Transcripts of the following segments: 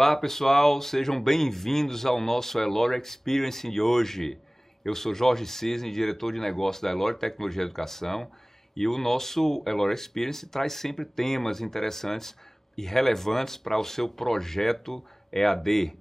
Olá pessoal, sejam bem-vindos ao nosso Elore Experience de hoje. Eu sou Jorge Cisne, diretor de negócio da Elore Tecnologia e Educação, e o nosso Elore Experience traz sempre temas interessantes e relevantes para o seu projeto EAD.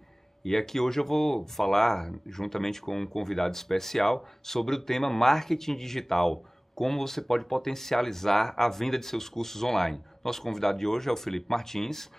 E aqui hoje eu vou falar, juntamente com um convidado especial, sobre o tema marketing digital, como você pode potencializar a venda de seus cursos online. Nosso convidado de hoje é o Felipe Martins,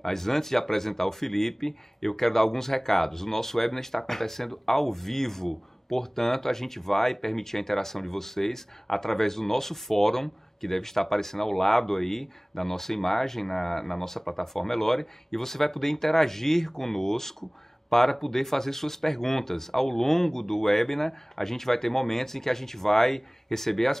mas antes de apresentar o Felipe, eu quero dar alguns recados. O nosso webinar está acontecendo ao vivo, portanto, a gente vai permitir a interação de vocês através do nosso fórum, que deve estar aparecendo ao lado aí da nossa imagem na, na nossa plataforma Elore, e você vai poder interagir conosco para poder fazer suas perguntas. Ao longo do webinar, a gente vai ter momentos em que a gente vai receber as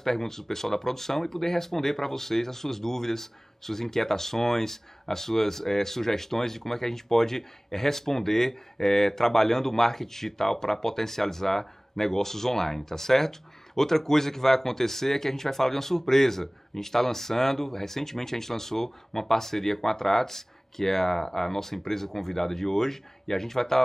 perguntas do pessoal da produção e poder responder para vocês as suas dúvidas, suas inquietações, as suas é, sugestões de como é que a gente pode é, responder é, trabalhando o marketing digital para potencializar negócios online, tá certo? Outra coisa que vai acontecer é que a gente vai falar de uma surpresa. A gente está lançando, recentemente a gente lançou uma parceria com a Trates, que é a, a, nossa empresa convidada de hoje, e a gente vai estar tá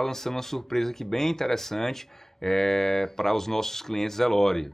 lançando uma surpresa aqui bem interessante para os nossos clientes Elore.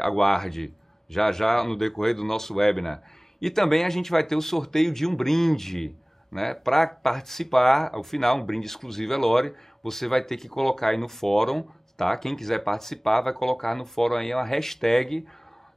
Aguarde, já já no decorrer do nosso webinar. E também a gente vai ter o sorteio de um brinde. Né? Para participar, ao final, um brinde exclusivo Elore, você vai ter que colocar aí no fórum, tá? Quem quiser participar vai colocar no fórum aí uma hashtag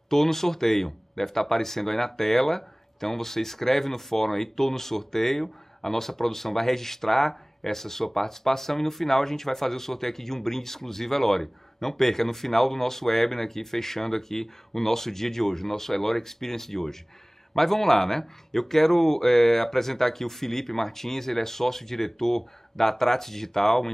Tô no sorteio. Deve estar aparecendo aí na tela. Então você escreve no fórum aí Tô no sorteio. A nossa produção vai registrar essa sua participação e no final a gente vai fazer o sorteio aqui de um brinde exclusivo Elore. Não perca, no final do nosso webinar aqui, fechando aqui o nosso dia de hoje, o nosso Elore Experience de hoje. Mas vamos lá, né? Eu quero é, apresentar aqui o Felipe Martins, ele é sócio-diretor da Atrates Digital, uma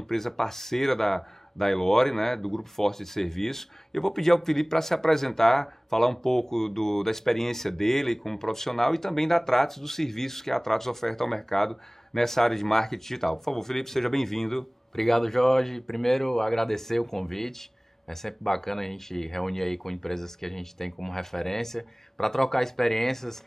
empresa parceira da, da Elore, né, do Grupo Forte de Serviço. Eu vou pedir ao Felipe para se apresentar, falar um pouco do, da experiência dele como profissional e também da Atrates, dos serviços que a Atrates oferta ao mercado nessa área de marketing digital. Por favor, Felipe, seja bem-vindo. Obrigado, Jorge. Primeiro, agradecer o convite. É sempre bacana a gente reunir aí com empresas que a gente tem como referência para trocar experiências.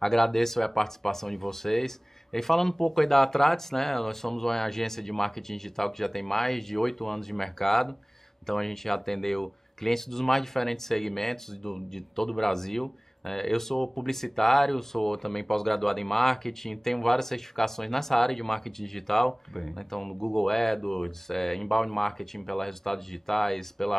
Agradeço a participação de vocês. E falando um pouco aí da Atrates, né? Nós somos uma agência de marketing digital que já tem mais de oito anos de mercado. Então a gente já atendeu clientes dos mais diferentes segmentos do, de todo o Brasil. É, eu sou publicitário, sou também pós-graduado em marketing, tenho várias certificações nessa área de marketing digital. Bem. Né, então, no Google AdWords, é, Inbound Marketing pela Resultados Digitais, pela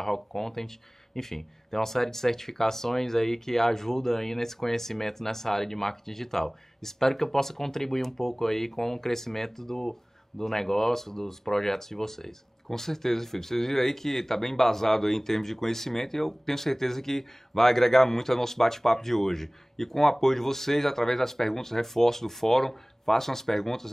Rock Content, enfim, tem uma série de certificações aí que ajudam aí nesse conhecimento nessa área de marketing digital. Espero que eu possa contribuir um pouco aí com o crescimento do, do negócio, dos projetos de vocês. Com certeza, Felipe. Vocês viram aí que está bem embasado em termos de conhecimento e eu tenho certeza que vai agregar muito ao nosso bate-papo de hoje. E com o apoio de vocês, através das perguntas, reforço do fórum, façam as perguntas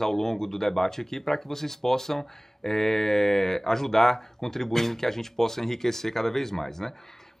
ao longo do debate aqui para que vocês possam é, ajudar, contribuindo que a gente possa enriquecer cada vez mais. Né?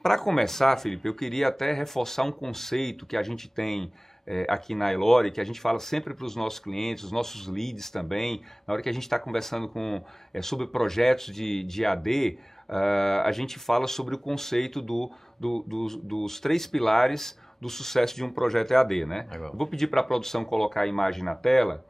Para começar, Felipe, eu queria até reforçar um conceito que a gente tem é, aqui na Elore, que a gente fala sempre para os nossos clientes, os nossos leads também, na hora que a gente está conversando com, é, sobre projetos de, de AD, uh, ah, a gente fala sobre o conceito do, do, do, dos três pilares do sucesso de um projeto EAD. Né? Vou pedir para a produção colocar a imagem na tela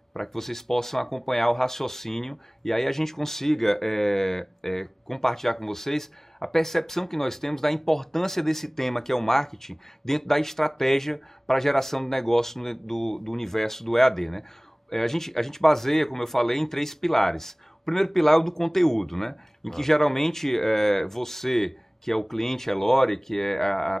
para que vocês possam acompanhar o raciocínio e aí a gente consiga é, é, compartilhar com vocês a percepção que nós temos da importância desse tema, que é o marketing, dentro da estratégia para a geração de negócio do, do universo do EAD. Né? É, a, gente, a gente baseia, como eu falei, em três pilares. O primeiro pilar é o do conteúdo, né? em que geralmente é, você, que é o cliente Elore, que é a, a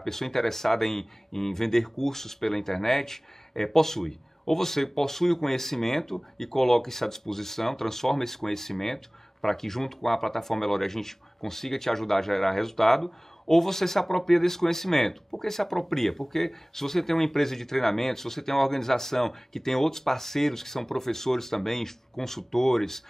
pessoa interessada em, em, vender cursos pela internet, é, possui. Ou você possui o conhecimento e coloca isso à disposição, transforma esse conhecimento para que junto com a plataforma Elore a gente consiga te ajudar a gerar resultado, ou você se apropria desse conhecimento. Por que se apropria? Porque se você tem uma empresa de treinamento, se você tem uma organização que tem outros parceiros que são professores também, consultores,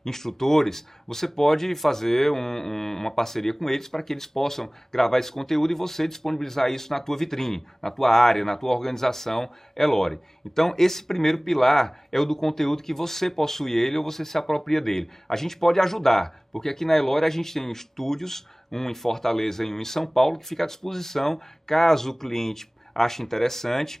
instrutores, você pode fazer um, um, uma parceria com eles para que eles possam gravar esse conteúdo e você disponibilizar isso na tua vitrine, na tua área, na tua organização Elore. Então, esse primeiro pilar é o do conteúdo que você possui ele ou você se apropria dele. A gente pode ajudar, porque aqui na Elore a gente tem estúdios, um em Fortaleza e um em São Paulo, que fica à disposição caso o cliente acha interessante,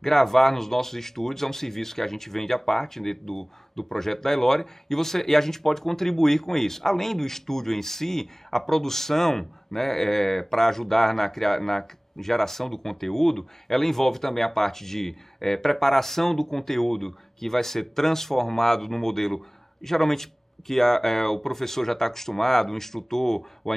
gravar nos nossos estúdios, é um serviço que a gente vende à parte dentro do, do projeto da Elore, e, você, e a gente pode contribuir com isso. Além do estúdio em si, a produção né, é, para ajudar na, na geração do conteúdo, ela envolve também a parte de é, preparação do conteúdo que vai ser transformado no modelo, geralmente que a, é, o professor já está acostumado, o instrutor ou a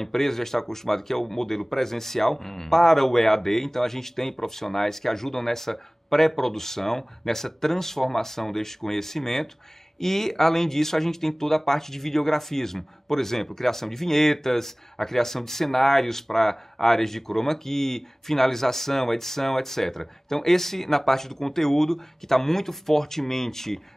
empresa já está acostumado, que é o modelo presencial, hum. para o EAD. Então, a gente tem profissionais que ajudam nessa pré-produção, nessa transformação deste conhecimento e, além disso, a gente tem toda a parte de videografismo. Por exemplo, criação de vinhetas, a criação de cenários para áreas de chroma key, finalização, edição, etc. Então, esse na parte do conteúdo, que está muito fortemente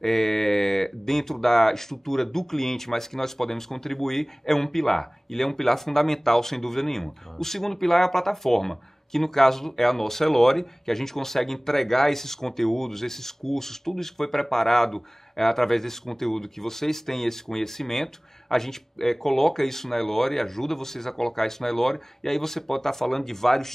é, dentro da estrutura do cliente, mas que nós podemos contribuir, é um pilar. Ele é um pilar fundamental, sem dúvida nenhuma. O segundo pilar é a plataforma que no caso é a nossa Elore, que a gente consegue entregar esses conteúdos, esses cursos, tudo isso que foi preparado é, através desse conteúdo que vocês têm esse conhecimento, a gente é, coloca isso na Elore, ajuda vocês a colocar isso na Elore, e aí você pode estar falando de vários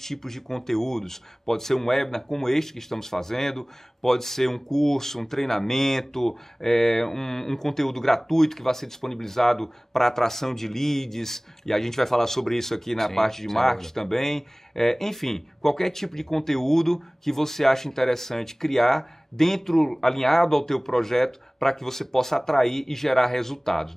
tipos de conteúdos. Pode ser um webinar como este que estamos fazendo, pode ser um curso, um treinamento, é, um, um, conteúdo gratuito que vai ser disponibilizado para atração de leads, e a gente vai falar sobre isso aqui na Sim, parte de marketing também. É, enfim, qualquer tipo de conteúdo que você acha interessante criar dentro, alinhado ao teu projeto, para que você possa atrair e gerar resultados.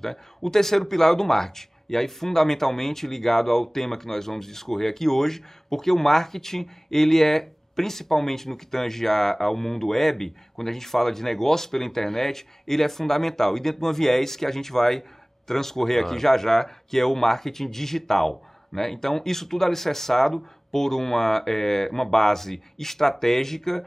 Né? O terceiro pilar é o do marketing. E aí, fundamentalmente ligado ao tema que nós vamos discorrer aqui hoje, porque o marketing, ele é principalmente no que tange ao mundo web, quando a gente fala de negócio pela internet, ele é fundamental. E dentro de uma viés que a gente vai transcorrer aqui ah. já já, que é o marketing digital. Né? Então, isso tudo alicerçado por uma, é, uma base estratégica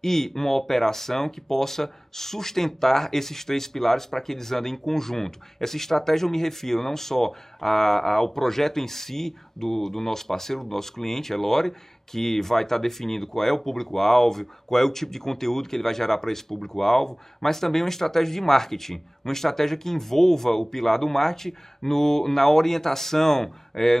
e uma operação que possa sustentar esses três pilares para que eles andem em conjunto. Essa estratégia eu me refiro não só a, ao projeto em si do, do nosso parceiro, do nosso cliente, Elore, que vai estar definindo qual é o público-alvo, qual é o tipo de conteúdo que ele vai gerar para esse público-alvo, mas também uma estratégia de marketing, uma estratégia que envolva o pilar do marketing no, na orientação, é,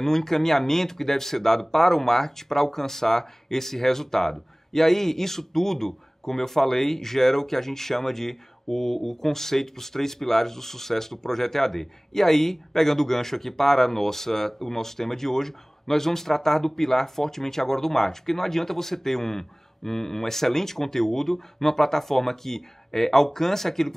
no encaminhamento que deve ser dado para o marketing para alcançar esse resultado. E aí, isso tudo, como eu falei, gera o que a gente chama de o, o conceito para os três pilares do sucesso do projeto EAD. E aí, pegando o gancho aqui para nossa, o nosso tema de hoje, nós vamos tratar do pilar fortemente agora do marketing, porque não adianta você ter um, um, um excelente conteúdo numa plataforma que é, alcance aquilo que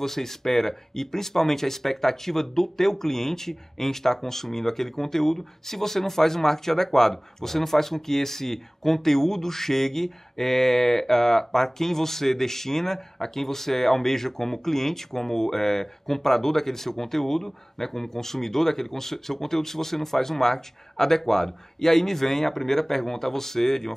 você espera e principalmente a expectativa do teu cliente em estar consumindo aquele conteúdo, se você não faz um marketing adequado. Você é. não faz com que esse conteúdo chegue é, a, quem você destina, a quem você almeja como cliente, como é, comprador daquele seu conteúdo, né, como consumidor daquele seu conteúdo, se você não faz um marketing adequado. E aí me vem a primeira pergunta a você, de uma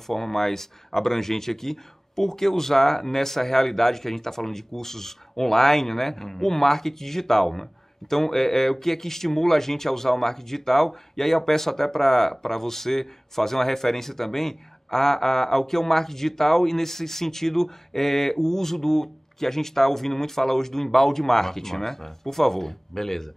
forma mais abrangente aqui, por que usar nessa realidade que a gente está falando de cursos online, né, uhum. o marketing digital, né? Então, é, é, o que é que estimula a gente a usar o marketing digital? E aí eu peço até para você fazer uma referência também a, a, ao que é o marketing digital e, nesse sentido, é, o uso do que a gente está ouvindo muito falar hoje do embalde marketing, marketing né? É. Por favor. Beleza.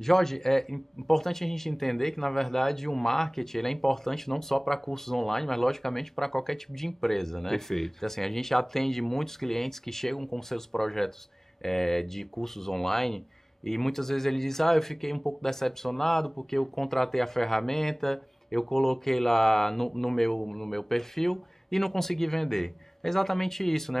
Jorge, é importante a gente entender que, na verdade, o marketing é importante não só para cursos online, mas, logicamente, para qualquer tipo de empresa, né? Perfeito. Então, assim, a gente atende muitos clientes que chegam com seus projetos é, de cursos online e muitas vezes ele diz, ah, eu fiquei um pouco decepcionado porque eu contratei a ferramenta, eu coloquei lá no, no meu, no meu perfil e não consegui vender. É exatamente isso, né?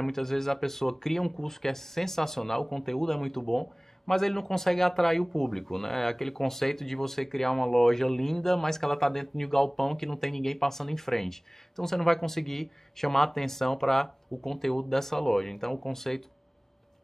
Muitas vezes a pessoa cria um curso que é sensacional, o conteúdo é muito bom, mas ele não consegue atrair o público, né? É aquele conceito de você criar uma loja linda, mas que ela está dentro de um galpão que não tem ninguém passando em frente. Então você não vai conseguir chamar atenção para o conteúdo dessa loja. Então o conceito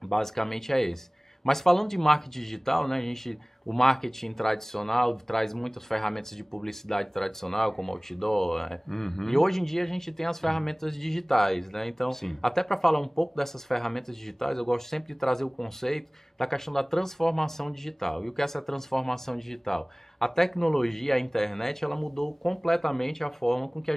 basicamente é esse. Mas falando de marketing digital, né, a gente, o marketing tradicional traz muitas ferramentas de publicidade tradicional, como outdoor. Né? Uhum. E hoje em dia a gente tem as ferramentas digitais, né? Então, Sim. até para falar um pouco dessas ferramentas digitais, eu gosto sempre de trazer o conceito da questão da transformação digital. E o que é essa transformação digital? A tecnologia, a internet, ela mudou completamente a forma com que a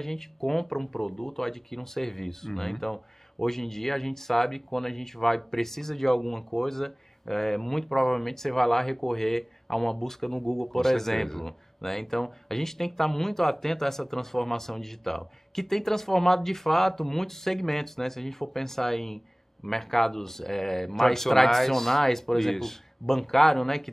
gente compra um produto ou adquire um serviço, né? uhum. né? Então, hoje em dia a gente sabe que quando a gente vai precisa de alguma coisa é, muito provavelmente você vai lá recorrer a uma busca no Google, por Com exemplo. Né? Então, a gente tem que estar muito atento a essa transformação digital, que tem transformado de fato muitos segmentos. Né? Se a gente for pensar em mercados é, mais tradicionais, tradicionais por exemplo, Isso. bancário, né? que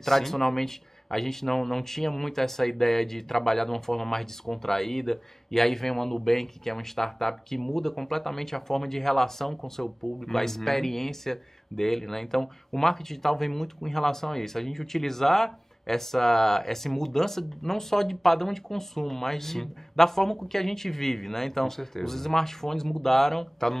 tradicionalmente Sim. a gente não, não tinha muito essa ideia de trabalhar de uma forma mais descontraída, e aí vem uma Nubank, que é uma startup que muda completamente a forma de relação com o seu público, uhum. a experiência dele. Né? Então, o marketing digital vem muito com relação a isso. A gente utilizar essa, essa mudança não só de padrão de consumo, mas de, da forma com que a gente vive, né? Então, os smartphones mudaram. Está no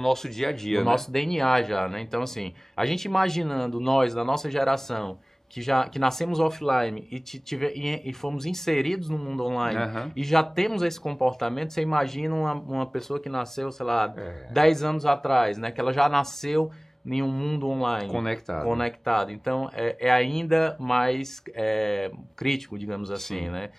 nosso dia a dia, No né? nosso DNA já, né? Então, assim, a gente imaginando, nós, da nossa geração, que já que nascemos offline e, tive, e, e fomos inseridos no mundo online uhum. e já temos esse comportamento, você imagina uma, uma pessoa que nasceu, sei lá, é. 10 anos atrás, né? Que ela já nasceu em um mundo online. Conectado. Conectado. Então, é, é ainda mais é, crítico, digamos assim, Sim. né?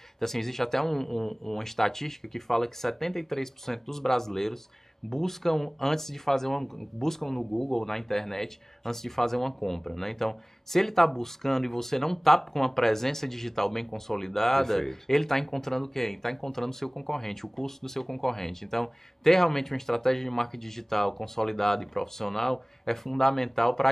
Então, assim, existe até um, um, uma estatística que fala que 73% dos brasileiros buscam antes de fazer uma buscam no Google, na internet, antes de fazer uma compra, né? Então, se ele está buscando e você não está com uma presença digital bem consolidada, Perfeito. ele está encontrando quem? Está encontrando o seu concorrente, o custo do seu concorrente. Então, ter realmente uma estratégia de marketing digital consolidada e profissional é fundamental para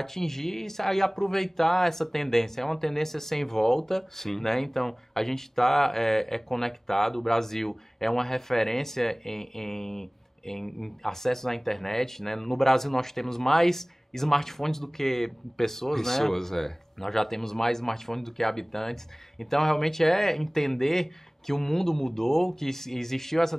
atingir e aproveitar essa tendência. É uma tendência sem volta, Sim. né? Então, a gente está é, é conectado. O Brasil é uma referência em, em em, acesso à internet, né? No Brasil nós temos mais smartphones do que pessoas, pessoas né? é. Nós já temos mais smartphones do que habitantes. Então, realmente é entender que o mundo mudou, que existiu essa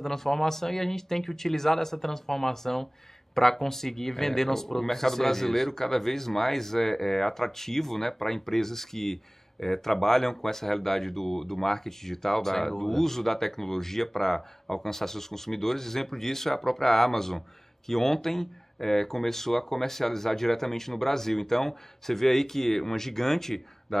transformação e a gente tem que utilizar essa transformação para conseguir vender é, nossos produtos. O mercado brasileiro cada vez mais é, é atrativo né, para empresas que é, trabalham com essa realidade do, do marketing digital, da, do uso da tecnologia para alcançar seus consumidores. Exemplo disso é a própria Amazon, que ontem é, começou a comercializar diretamente no Brasil. Então, você vê aí que uma gigante da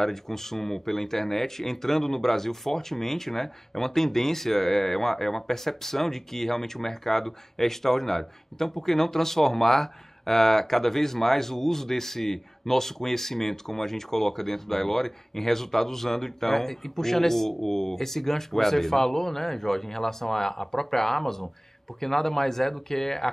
área de consumo pela internet entrando no Brasil fortemente, né? É uma tendência, é uma, é uma percepção de que realmente o mercado é extraordinário. Então, por que não transformar uh, cada vez mais o uso desse nosso conhecimento, como a gente coloca dentro da Elore, em resultado usando, então... É, e puxando o, esse, o, esse gancho que você AD, né? falou, né, Jorge, em relação à, à própria Amazon, porque nada mais é do que a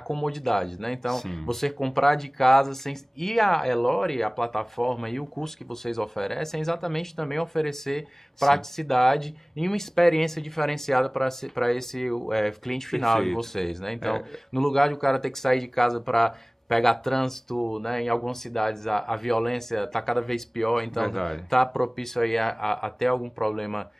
comodidade, né? Então, Sim. você comprar de casa sem... E a Elore, a plataforma e o curso que vocês oferecem é exatamente também oferecer praticidade Sim. e uma experiência diferenciada para esse, esse é, cliente final Perfeito. de vocês, né? Então, é. no lugar de o cara ter que sair de casa para pegar trânsito, né? Em algumas cidades a, a violência está cada vez pior, então está propício aí a, a, a, ter algum problema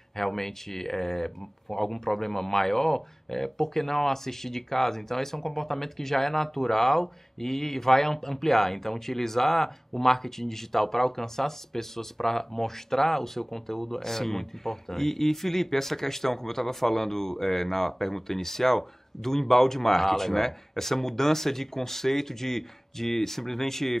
realmente, é, algum problema maior, é, por que não assistir de casa? Então esse é um comportamento que já é natural e vai ampliar. Então utilizar o marketing digital para alcançar as pessoas, para mostrar o seu conteúdo é Sim. muito importante. E, e, Felipe, essa questão, como eu estava falando é, na pergunta inicial, do embalde marketing, ah, né? Essa mudança de conceito de, de simplesmente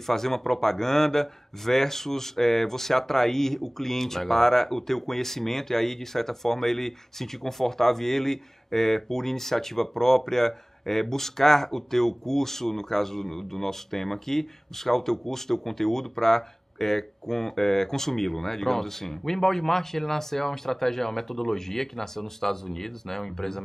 fazer uma propaganda versus é, você atrair o cliente legal. para o teu conhecimento e aí, de certa forma, ele se sentir confortável e ele, é, por iniciativa própria, é, buscar o teu curso, no caso do, do, nosso tema aqui, buscar o teu curso, o teu conteúdo para é, com, é, consumi-lo, né? Digamos Pronto. assim. O inbound marketing ele nasceu é uma estratégia, uma metodologia que nasceu nos Estados Unidos, né? Uma empresa uhum.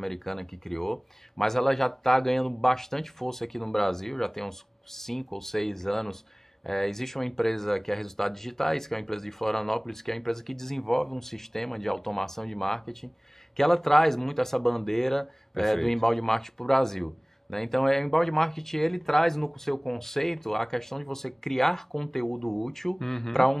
americana que criou, mas ela já está ganhando bastante força aqui no Brasil, já tem uns 5 ou 6 anos. É, existe uma empresa que é Resultados Digitais, que é uma empresa de Florianópolis, que é uma empresa que desenvolve um sistema de automação de marketing, que ela traz muito essa bandeira é, do inbound marketing para o Brasil. Né? Então, é, o inbound marketing ele traz no seu conceito a questão de você criar conteúdo útil uhum. para um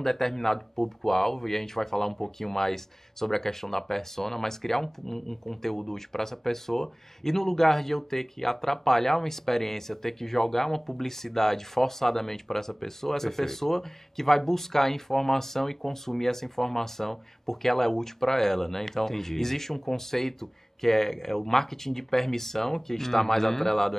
determinado público-alvo, e a gente vai falar um pouquinho mais sobre a questão da persona, mas criar um, um, um conteúdo útil para essa pessoa, e no lugar de eu ter que atrapalhar uma experiência, ter que jogar uma publicidade forçadamente para essa pessoa, essa Perfeito. pessoa que vai buscar informação e consumir essa informação porque ela é útil para ela. Né? Então, Entendi. existe um conceito que é, é, o marketing de permissão, que está uhum. mais atrelado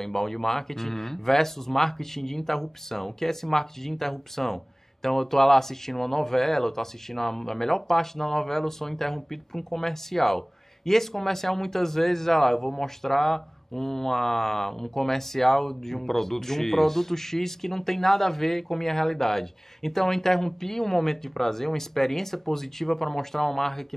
ao inbound marketing, uhum. versus marketing de interrupção. O que é esse marketing de interrupção? Então, eu estou lá assistindo uma novela, eu estou assistindo a, a, melhor parte da novela, eu sou interrompido por um comercial. E esse comercial, muitas vezes, ah lá, eu vou mostrar uma, um comercial de um, um produto de um X. produto X que não tem nada a ver com a minha realidade. Então eu interrompi um momento de prazer, uma experiência positiva para mostrar uma marca que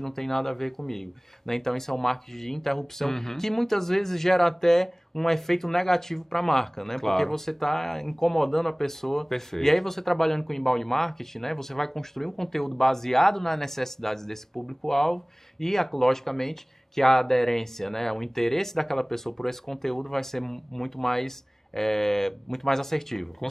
não tem nada a ver comigo. Né? Então isso é um marketing de interrupção uhum. que muitas vezes gera até um efeito negativo para a marca, né? Claro. Porque você está incomodando a pessoa. Perfeito. E aí você trabalhando com inbound marketing, né? Você vai construir um conteúdo baseado nas necessidades desse público-alvo e, logicamente, que a aderência, né, o interesse daquela pessoa por esse conteúdo vai ser muito mais é, muito mais assertivo. Com né?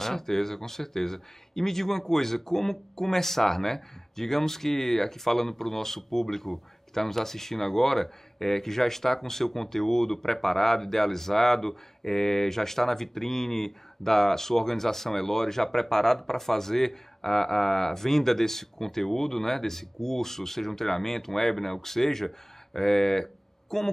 certeza, com certeza. E me diga uma coisa, como começar, né? Digamos que aqui falando para o nosso público que está nos assistindo agora, é, que já está com seu conteúdo preparado, idealizado, é, já está na vitrine da sua organização Elore, já preparado para fazer a, a, venda desse conteúdo, né? Desse curso, seja um treinamento, um webinar, o que seja. É, como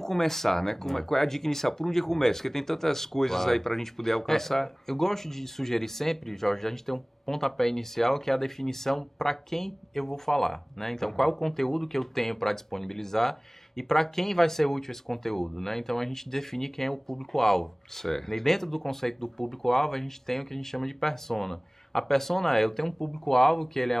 começar, né? Como, é. Qual é a dica inicial? Por onde começa? Porque tem tantas coisas claro. aí para a gente poder alcançar. É, eu gosto de sugerir sempre, Jorge, a gente tem um pontapé inicial que é a definição para quem eu vou falar, né? Então, tá. qual é o conteúdo que eu tenho para disponibilizar e para quem vai ser útil esse conteúdo, né? Então, a gente definir quem é o público-alvo. Certo. E dentro do conceito do público-alvo, a gente tem o que a gente chama de persona. A persona eu tenho um público-alvo que ele é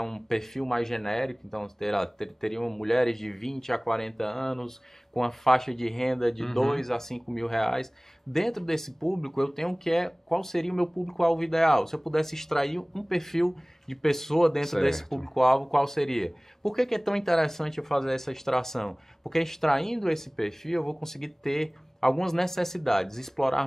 um perfil mais genérico, então terá, ter, teriam mulheres de 20 a 40 anos, com a faixa de renda de uhum. 2 a 5 mil reais. Dentro desse público, eu tenho que é qual seria o meu público-alvo ideal. Se eu pudesse extrair um perfil de pessoa dentro certo. desse público-alvo, qual seria? Por que, que é tão interessante eu fazer essa extração? Porque extraindo esse perfil, eu vou conseguir ter algumas necessidades, explorar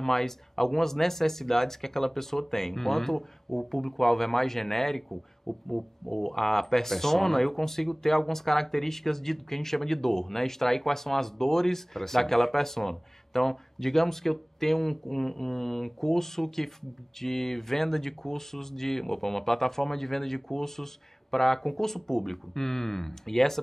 mais algumas necessidades que aquela pessoa tem. Uhum. Enquanto uhum. o público-alvo é mais genérico, o, o, a persona, persona, eu consigo ter algumas características de que a gente chama de dor, né? Extrair quais são as dores daquela persona. Então, digamos que eu tenho um, um, um, curso que, de venda de cursos, de uma plataforma de venda de cursos para concurso público. Hum, e essa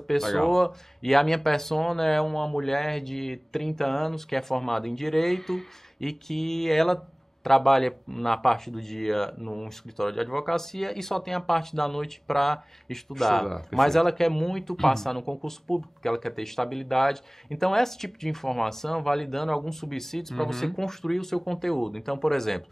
pessoa, legal. e a minha persona é uma mulher de 30 anos que é formada em direito e que ela trabalha na parte do dia num escritório de advocacia e só tem a parte da noite para estudar. estudar Mas ela quer muito passar no concurso público, porque ela quer ter estabilidade. Então, esse tipo de informação vai lhe dando alguns subsídios para uhum. você construir o seu conteúdo. Então, por exemplo,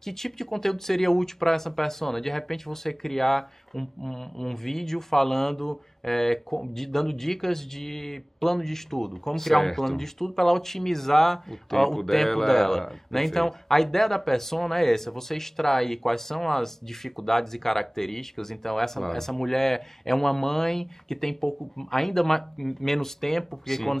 que tipo de conteúdo seria útil para essa persona? De repente você criar um, um, um vídeo falando, é, de, dando dicas de plano de estudo. Como criar certo. um plano de estudo para ela otimizar o tempo, o dela. Tempo dela né? Então, a ideia da persona é essa, você extrair quais são as dificuldades e características. Então, essa, claro. essa mulher é uma mãe que tem pouco, ainda mais, menos tempo, porque Sim. quando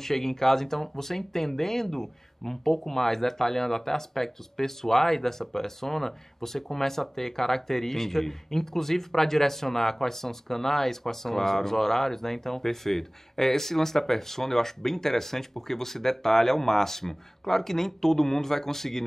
chega em casa, então você entendendo um pouco mais, detalhando até aspectos pessoais dessa persona, você começa a ter características, Entendi. inclusive para direcionar quais são os canais, quais são claro. os, horários, né? Então, perfeito. É, esse lance da persona eu acho bem interessante porque você detalha ao máximo. Claro que nem todo mundo vai conseguir,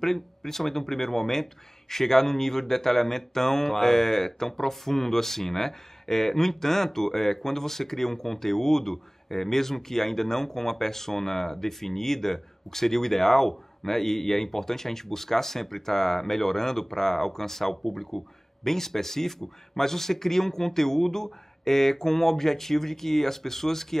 principalmente no primeiro momento, chegar num nível de detalhamento tão, claro. é, tão profundo assim, né? É, no entanto, é, quando você cria um conteúdo é, mesmo que ainda não com uma persona definida, o que seria o ideal, né? E, e é importante a gente buscar sempre estar tá melhorando para alcançar o público bem específico, mas você cria um conteúdo é, com o objetivo de que as pessoas que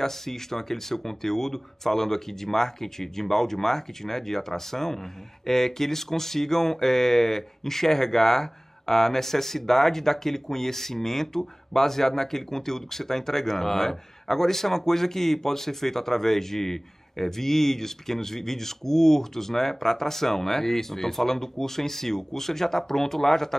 assistam aquele seu conteúdo, falando aqui de marketing, de embalde marketing, né, de atração, uhum. é, que eles consigam é, enxergar a necessidade daquele conhecimento baseado naquele conteúdo que você está entregando. Né? Agora, isso é uma coisa que pode ser feito através de é, vídeos, pequenos vídeos curtos, né, para atração, né? Isso, Não estamos falando do curso em si. O curso ele já está pronto lá, já está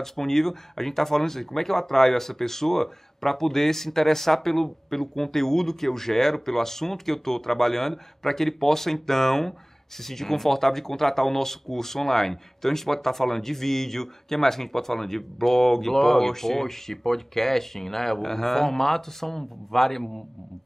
disponível. A gente está falando assim, como é que eu atraio essa pessoa para poder se interessar pelo, pelo conteúdo que eu gero, pelo assunto que eu estou trabalhando, para que ele possa então se sentir hum. confortável de contratar o nosso curso online. Então a gente pode estar falando de vídeo, o que mais que a gente pode estar falando de blog, blog post, post podcasting, né? O uhum. formatos são vari...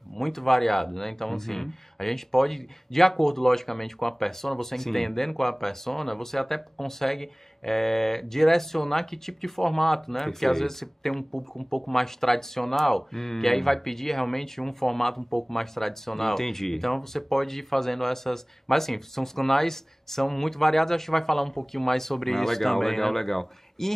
muito variados, né? Então assim, uhum. a gente pode, de acordo logicamente com a persona, você Sim. entendendo qual é a persona, você até consegue é, direcionar que tipo de formato, né? Perfeito. Porque às vezes você tem um público um pouco mais tradicional, hum. que aí hum. vai pedir realmente um formato um pouco mais tradicional. Entendi. Então você pode ir fazendo essas. Mas assim, são os canais são muito variados, acho que vai falar um pouquinho mais sobre ah, isso legal, também. Legal, né? legal. E em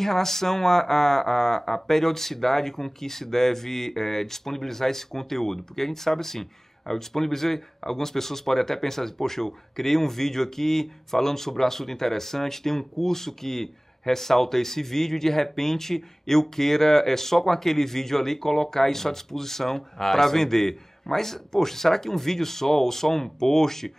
relação à periodicidade com que se deve é, disponibilizar esse conteúdo? Porque a gente sabe assim, eu disponibilizei, algumas pessoas podem até pensar assim, poxa, eu criei um vídeo aqui falando sobre um assunto interessante, tem um curso que ressalta esse vídeo e de repente eu queira, é, só com aquele vídeo ali, colocar isso à disposição ah, para vender. Mas, poxa, será que um vídeo só ou só um post,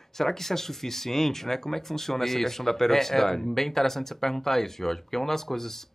será que isso é suficiente? Né? Como é que funciona essa questão da periodicidade? É, é bem interessante você perguntar isso, Jorge, porque uma das coisas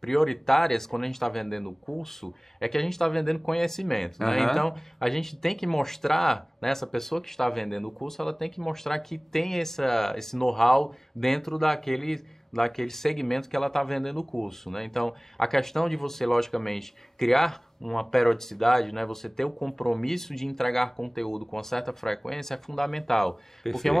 prioritárias quando a gente está vendendo o curso é que a gente está vendendo conhecimento. Né? Uhum. Então, a gente tem que mostrar, né, essa pessoa que está vendendo o curso, ela tem que mostrar que tem essa, esse know-how dentro daquele daquele segmento que ela está vendendo o curso. Né? Então, a questão de você, logicamente, criar uma periodicidade, né? você ter o compromisso de entregar conteúdo com certa frequência é fundamental. Perfeito. Porque uma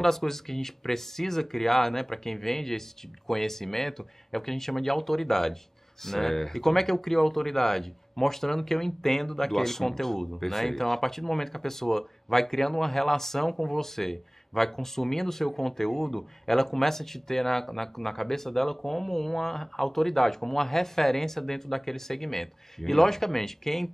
das coisas que a gente precisa criar né, para quem vende esse tipo de conhecimento é o que a gente chama de autoridade. Né? E como é que eu crio autoridade? Mostrando que eu entendo daquele conteúdo. Né? Então, a partir do momento que a pessoa vai criando uma relação com você, vai consumindo o seu conteúdo, ela começa a te ter na, na, na, cabeça dela como uma autoridade, como uma referência dentro daquele segmento. E, logicamente, quem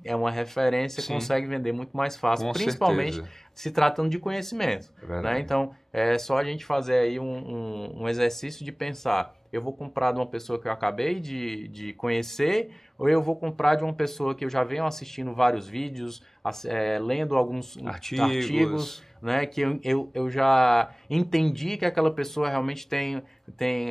é uma referência Sim. consegue vender muito mais fácil, Com principalmente certeza. se tratando de conhecimento. É né? Então, é só a gente fazer aí um, um, um exercício de pensar, eu vou comprar de uma pessoa que eu acabei de, de conhecer ou eu vou comprar de uma pessoa que eu já venho assistindo vários vídeos, é, lendo alguns artigos, artigos né, que eu, eu, eu, já entendi que aquela pessoa realmente tem, tem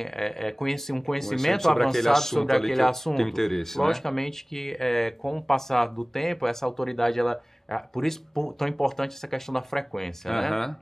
é, é, conhece, um conhecimento sobre avançado aquele sobre aquele assunto. Interesse, né? Logicamente né? que é, com o passar do tempo, essa autoridade, ela, é, por isso tão importante essa questão da frequência, uhum. né?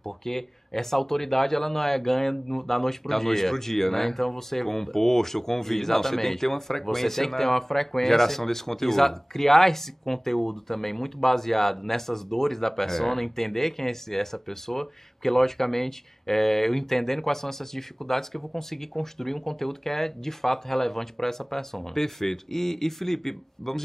Porque essa autoridade ela não é ganha no, da noite para o dia. Da noite para o dia, né? né? Então você com um post ou com um vídeo, Exatamente. Não, você tem que ter uma frequência. Você tem que ter uma frequência. Geração desse conteúdo. Criar esse conteúdo também muito baseado nessas dores da pessoa, é. entender quem é esse, essa pessoa, porque logicamente é, eu entendendo quais são essas dificuldades que eu vou conseguir construir um conteúdo que é de fato relevante para essa pessoa. Perfeito. E, e Felipe, vamos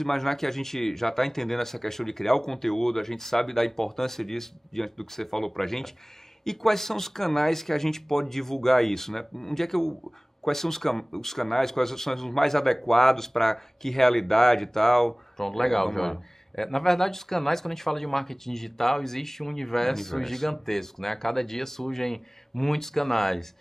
imaginar que a gente já está entendendo essa questão de criar o conteúdo, a gente sabe da importância disso diante do que você falou para a gente. É. E quais são os canais que a gente pode divulgar isso? Né? Onde é que eu, quais são os, os canais, quais são os mais adequados para que realidade e tal? Pronto, legal, João. É, na verdade, os canais, quando a gente fala de marketing digital, existe um universo, universo, gigantesco, né? A cada dia surgem muitos canais.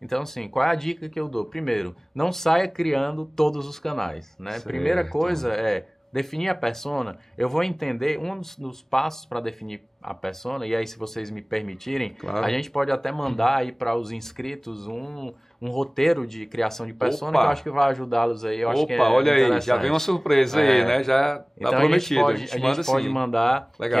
Então, assim, qual é a dica que eu dou? Primeiro, não saia criando todos os canais, né? Certo. Primeira coisa é definir a persona. Eu vou entender um dos, dos passos para definir a persona, e aí, se vocês me permitirem, claro. a gente pode até mandar aí para os inscritos um, um roteiro de criação de persona Opa. que eu acho que vai ajudá-los aí. Eu Opa, é olha aí, já vem uma surpresa é. aí, né? Já tá então, prometido. A gente pode, a gente pode assim. mandar. Legal.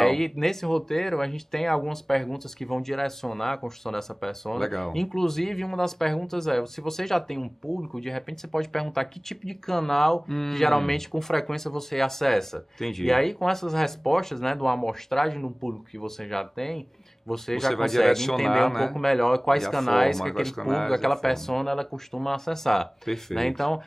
Que aí, nesse roteiro, a gente tem algumas perguntas que vão direcionar a construção dessa persona. Legal. Inclusive, uma das perguntas é, se você já tem um público, de repente você pode perguntar que tipo de canal hum. que geralmente com frequência você acessa. Entendi. E aí, com essas respostas, né, de uma amostragem do público que você já tem, você, você já consegue entender um né? pouco melhor quais canais forma, que aquele público, aquela persona, ela costuma acessar. Perfeito. Né? Então,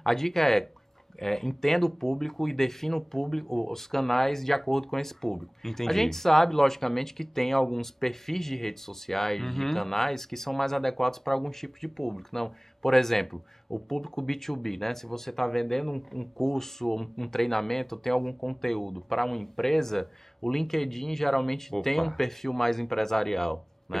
a dica é, é, entenda o público e defina o público, os canais de acordo com esse público. Entendi. A gente sabe, logicamente, que tem alguns perfis de redes sociais, uhum. de canais, que são mais adequados para alguns tipos de público. Não, por exemplo, o público B2B, né? Se você está vendendo um, um curso, um, um, treinamento, tem algum conteúdo para uma empresa, o LinkedIn geralmente Opa. tem um perfil mais empresarial. Né?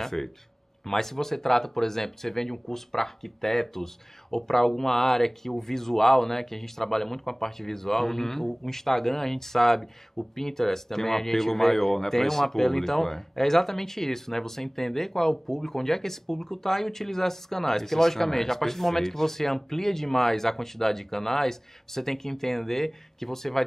Perfeito. Mas se você trata, por exemplo, você vende um curso para arquitetos ou para alguma área que o visual, né, que a gente trabalha muito com a parte visual, uhum. o, o, Instagram a gente sabe, o Pinterest também tem um apelo maior, né, tem um apelo, público, então é. é. exatamente isso, né, você entender qual é o público, onde é que esse público está e utilizar esses canais, esses porque logicamente, canais, a partir perfeito. do momento que você amplia demais a quantidade de canais, você tem que entender que você vai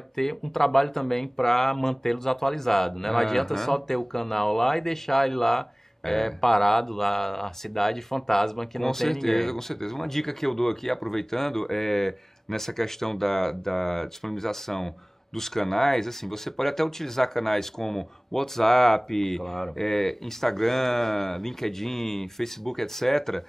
ter um trabalho também para mantê-los atualizados, né, não uhum. adianta só ter o canal lá e deixar ele lá é, parado lá, a cidade fantasma que com não certeza, tem ninguém. Com certeza, Uma dica que eu dou aqui, aproveitando, é nessa questão da, da disponibilização dos canais, assim, você pode até utilizar canais como WhatsApp, claro. é, Instagram, LinkedIn, Facebook, etc.,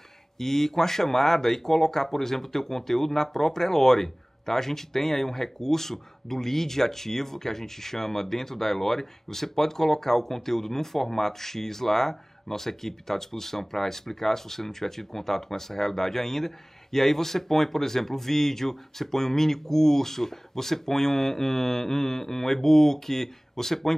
e com a chamada e colocar, por exemplo, o teu conteúdo na própria Elore. Tá? A gente tem aí um recurso do lead ativo, que a gente chama dentro da Elore. Você pode colocar o conteúdo num formato X lá, nossa equipe está à disposição para explicar se você não tiver tido contato com essa realidade ainda. E aí você põe, por exemplo, vídeo, você põe um mini curso, você põe um, um, um, um e-book, você põe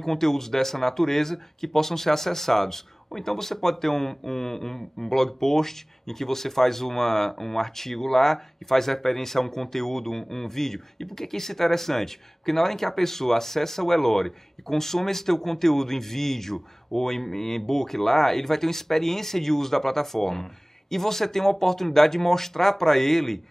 conteúdos dessa natureza que possam ser acessados. Ou então você pode ter um, um, um, blog post em que você faz uma, um artigo lá e faz referência a um conteúdo, um, um, vídeo. E por que, que isso é interessante? Porque na hora em que a pessoa acessa o Elore e consome esse teu conteúdo em vídeo ou em, em e-book lá, ele vai ter uma experiência de uso da plataforma. Uhum. E você tem uma oportunidade de mostrar para ele,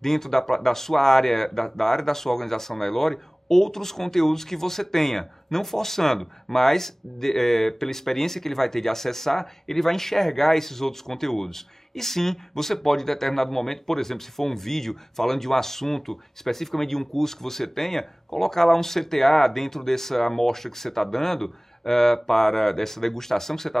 dentro da, da sua área, da, da área da sua organização na Elore, outros conteúdos que você tenha, não forçando, mas de, é, pela experiência que ele vai ter de acessar, ele vai enxergar esses outros conteúdos. E sim, você pode em determinado momento, por exemplo, se for um vídeo falando de um assunto, especificamente de um curso que você tenha, colocar lá um CTA dentro dessa amostra que você está dando, uh, para dessa degustação que você está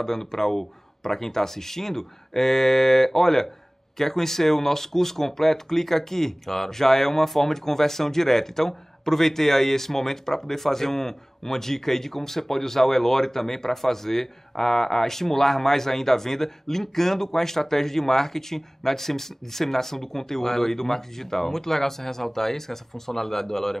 dando para quem está assistindo. É, olha, quer conhecer o nosso curso completo? Clica aqui. Claro. Já é uma forma de conversão direta. Então, aproveitei aí esse momento para poder fazer um, uma dica aí de como você pode usar o Elore também para fazer a, a, estimular mais ainda a venda, linkando com a estratégia de marketing na disseminação do conteúdo aí do marketing digital. Muito legal você ressaltar isso, que essa funcionalidade do Elore é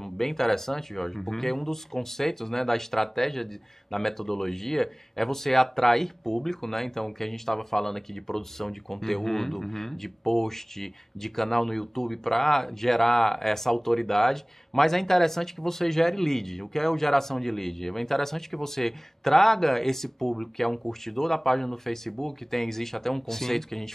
bem interessante, Jorge, uhum. porque um dos conceitos né, da estratégia, de, da metodologia, é você atrair público, né? Então, o que a gente estava falando aqui de produção de conteúdo, uhum, uhum. de post, de canal no YouTube para gerar essa autoridade, mas é interessante que você gere lead. O que é o geração de lead? É interessante que você traga esse público que é um curtidor da página no Facebook, tem existe até um conceito Sim. que a gente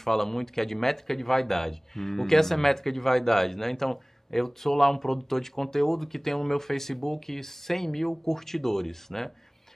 fala muito que é de métrica de vaidade. Hum. O que é essa hum. métrica de vaidade, né? Então, eu sou lá um produtor de conteúdo que tem no meu Facebook 100 mil curtidores, né?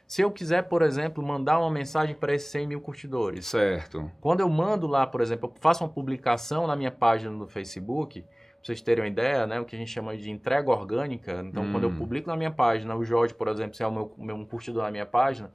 Se eu quiser, por exemplo, mandar uma mensagem para esses 100 mil curtidores. Certo. Quando eu mando lá, por exemplo, eu faço uma publicação na minha página no Facebook, vocês terem uma ideia, né, o que a gente chama de entrega orgânica. Então, hum. quando eu hum. publico na minha página, o Jorge, por exemplo, se é o meu, meu um curtidor na minha página,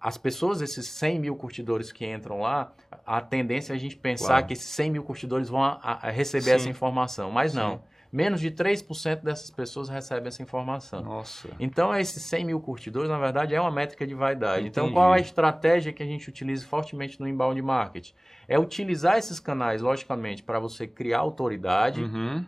as pessoas, esses 100 mil curtidores que entram lá, a tendência é a gente pensar claro. que esses 100 mil curtidores vão a, a receber Sim. essa informação. Mas Sim. não. Menos de 3% dessas pessoas recebem essa informação. Nossa. Então, esses 100 mil curtidores, na verdade, é uma métrica de vaidade. Entendi. Então, qual é a estratégia que a gente utiliza fortemente no inbound marketing? É utilizar esses canais, logicamente, para você criar autoridade, uhum.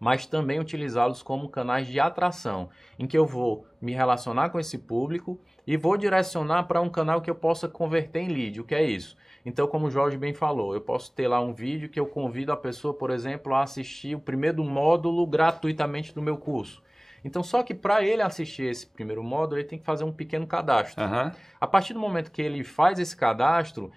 mas também utilizá-los como canais de atração, em que eu vou me relacionar com esse público e vou direcionar para um canal que eu possa converter em lead. O que é isso? Então, como o Jorge bem falou, eu posso ter lá um vídeo que eu convido a pessoa, por exemplo, a assistir o primeiro módulo gratuitamente do meu curso. Então, só que para ele assistir esse primeiro módulo, ele tem que fazer um pequeno cadastro. Uhum. A partir do momento que ele faz esse cadastro,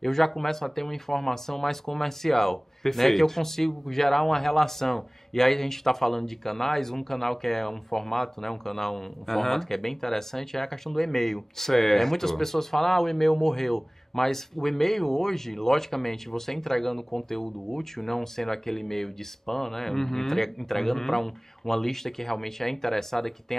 eu já começo a ter uma informação mais comercial. Né, que eu consigo gerar uma relação. E aí a gente está falando de canais, um canal que é um formato, né, um canal, um, um formato que é bem interessante é a questão do e-mail. Certo. É, muitas pessoas falam, ah, o e-mail morreu. Mas o e-mail hoje, logicamente, você entregando conteúdo útil, não sendo aquele e-mail de spam, né? Uhum, entregando uhum. para um, uma lista que realmente é interessada, que tem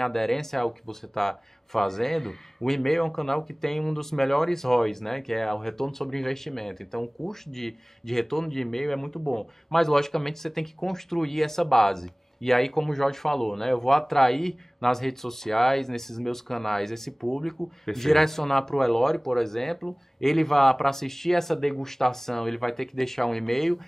aderência ao que você está fazendo, o e-mail é um canal que tem um dos melhores ROIs, né? Que é o retorno sobre investimento. Então, o custo de, de retorno de e-mail é muito bom. Mas, logicamente, você tem que construir essa base. E aí, como o Jorge falou, né, eu vou atrair nas redes sociais, nesses meus canais, esse público, Perfeito. direcionar para o Elore, por exemplo. Ele vai, para assistir essa degustação, ele vai ter que deixar um e-mail.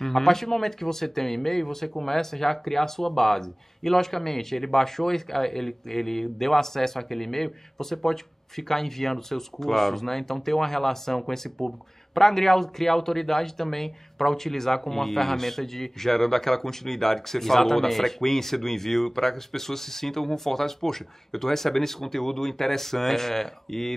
Uhum. A partir do momento que você tem um e-mail, você começa já a criar a sua base. E, logicamente, ele baixou, ele, ele deu acesso àquele e-mail, você pode ficar enviando seus cursos, claro. né? Então, ter uma relação com esse público para criar, criar autoridade também para utilizar como uma Isso. ferramenta de. Gerando aquela continuidade que você Exatamente. falou, da frequência do envio, para que as pessoas se sintam confortáveis. Poxa, eu estou recebendo esse conteúdo interessante é... e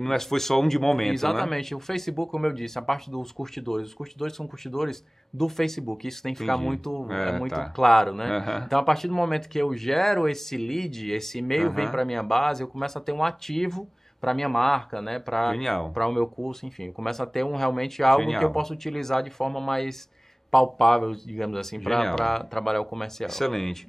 não é, foi só um de momento. Né? Exatamente. Né? O Facebook, como eu disse, a parte dos curtidores. Os curtidores são curtidores do Facebook. Isso tem que Entendi. ficar muito, é, é muito tá. claro, né? Uhum. Então, a partir do momento que eu gero esse lead, esse e-mail uhum. vem para minha base, eu começo a ter um ativo para minha marca, né? Para o meu curso, enfim. Começa a ter um realmente algo Genial. que eu possa utilizar de forma mais palpável, digamos assim, para trabalhar o comercial. Excelente.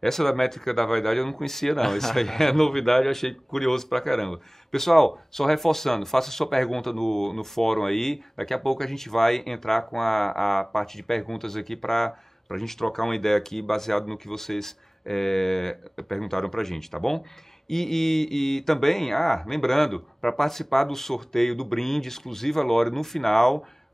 Essa da métrica da vaidade eu não conhecia, não. Isso aí é novidade, eu achei curioso pra caramba. Pessoal, só reforçando, faça sua pergunta no, no fórum aí. Daqui a pouco a gente vai entrar com a, a parte de perguntas aqui para a gente trocar uma ideia aqui baseado no que vocês é, perguntaram para a gente, tá bom? E, e, e, também, ah, lembrando, para participar do sorteio do brinde exclusivo a Lore no final,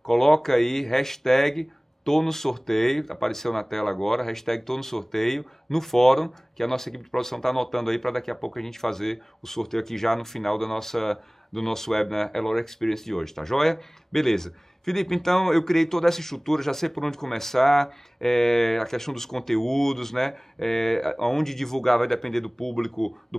coloca aí hashtag Tô no sorteio, apareceu na tela agora, hashtag Tô no sorteio, no fórum, que a nossa equipe de produção está anotando aí para daqui a pouco a gente fazer o sorteio aqui já no final da nossa, do nosso webinar Elora Experience de hoje, tá joia? Beleza. Felipe, então eu criei toda essa estrutura, já sei por onde começar, é, a questão dos conteúdos, né? É, onde divulgar vai depender do público, do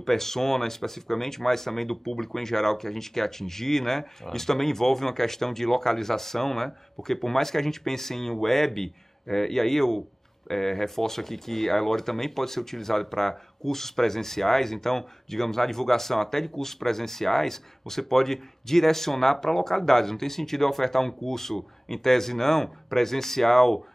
persona especificamente, mas também do público em geral que a gente quer atingir, né? Ah. Isso também envolve uma questão de localização, né? Porque por mais que a gente pense em web, é, e aí eu é, reforço aqui que a Elore também pode ser utilizada para cursos presenciais, então, digamos, a divulgação até de cursos presenciais, você pode direcionar para localidades. Não tem sentido eu ofertar um curso, em tese não, presencial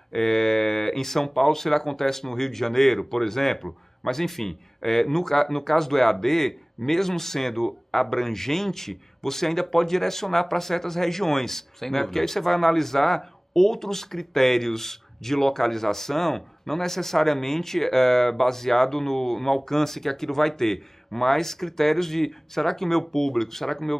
é, em São Paulo, se ele acontece no Rio de Janeiro, por exemplo. Mas, enfim, é, no, no caso do EAD, mesmo sendo abrangente, você ainda pode direcionar para certas regiões. Né? Porque aí você vai analisar outros critérios de localização, não necessariamente é, baseado no, no, alcance que aquilo vai ter, mas critérios de será que o meu público, será que o meu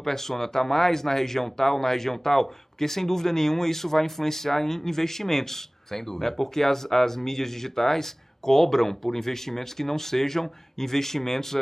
persona está mais na região tal, na região tal? Porque sem dúvida nenhuma isso vai influenciar em investimentos. Sem dúvida. Né? Porque as, as mídias digitais cobram por investimentos que não sejam investimentos é,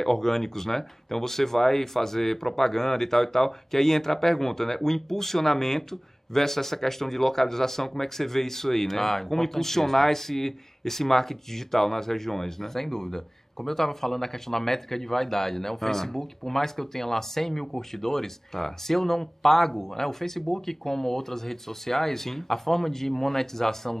é, orgânicos, né? Então você vai fazer propaganda e tal e tal, que aí entra a pergunta, né? O impulsionamento versus essa questão de localização, como é que você vê isso aí, né? Ah, como impulsionar esse, esse marketing digital nas regiões, né? Sem dúvida. Como eu estava falando, a questão da métrica de vaidade, né? O ah. Facebook, por mais que eu tenha lá 100 mil curtidores, tá. se eu não pago, né? o Facebook, como outras redes sociais, Sim. a forma de monetização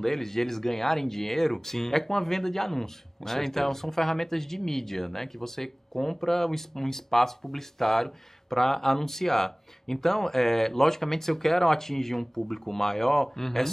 deles, de eles ganharem dinheiro, Sim. é com a venda de anúncio. Né? Então, são ferramentas de mídia, né? Que você compra um espaço publicitário para anunciar. Então, é, logicamente, se eu quero atingir um público maior, uhum. é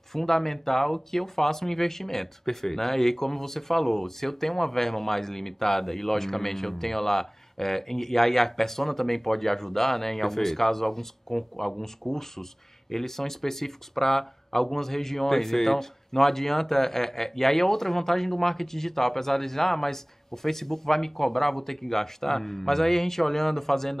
fundamental que eu faça um investimento. Perfeito. Né? E aí, como você falou, se eu tenho uma verba mais limitada e, logicamente, eu hum. tenho lá é, e, aí a persona também pode ajudar, né? Em Perfeito. alguns casos, alguns, com, alguns cursos, eles são específicos para algumas regiões. Perfeito. Então, não adianta. É, é, e aí é outra vantagem do marketing digital. Apesar de dizer, ah, mas o Facebook vai me cobrar, vou ter que gastar. Hum. Mas aí a gente olhando, fazendo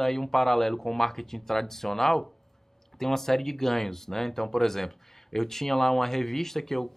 aí um paralelo com o marketing tradicional, tem uma série de ganhos, né? Então, por exemplo, eu tinha lá uma revista que eu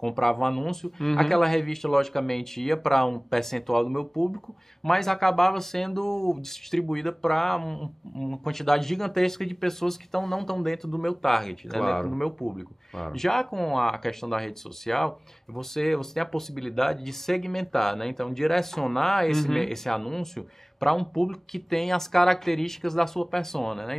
comprava um anúncio, uhum. aquela revista logicamente ia para um percentual do meu público, mas acabava sendo distribuída para um, uma quantidade gigantesca de pessoas que tão, não estão dentro do meu target, claro. né, dentro do meu público. Claro. Já com a questão da rede social, você, você tem a possibilidade de segmentar, né? então direcionar esse, uhum. esse anúncio para um público que tem as características da sua persona, né?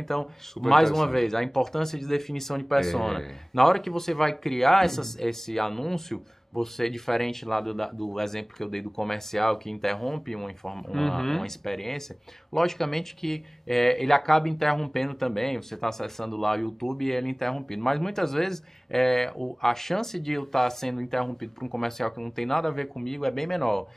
Então, Super mais uma vez, a importância de definição de persona. É. Na hora que você vai criar essas, esse anúncio, você, diferente lá do, do exemplo que eu dei do comercial, que interrompe uma, uma, uhum. uma experiência, logicamente que é, ele acaba interrompendo também. Você está acessando lá o YouTube e ele interrompido. Mas muitas vezes é, o, a chance de eu estar tá sendo interrompido por um comercial que não tem nada a ver comigo é bem menor.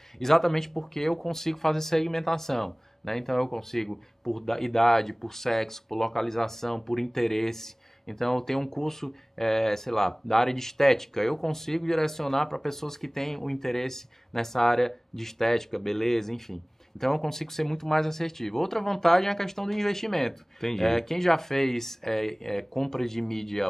Exatamente porque eu consigo fazer segmentação. Né? Então eu consigo, por idade, por sexo, por localização, por interesse. Então, eu tenho um curso, é, sei lá, da área de estética. Eu consigo direcionar para pessoas que têm o interesse nessa área de estética, beleza, enfim. Então, eu consigo ser muito mais assertivo. Outra vantagem é a questão do investimento. Entendi. É, quem já fez é, compra de mídia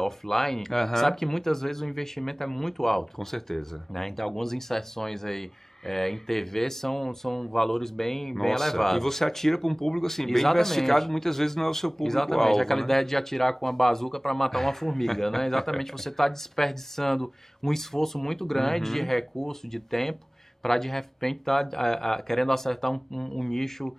offline sabe que muitas vezes o investimento é muito alto. Com certeza. Né? Então, algumas inserções aí é, em TV são, são valores bem, Nossa, bem elevados. E você atira para um público assim, bem diversificado, muitas vezes não é o seu público Exatamente, alvo, aquela né? ideia de atirar com uma bazuca para matar uma formiga, né? Exatamente, você está desperdiçando um esforço muito grande uhum. de recurso, de tempo, para de repente estar tá, querendo acertar um, um, um nicho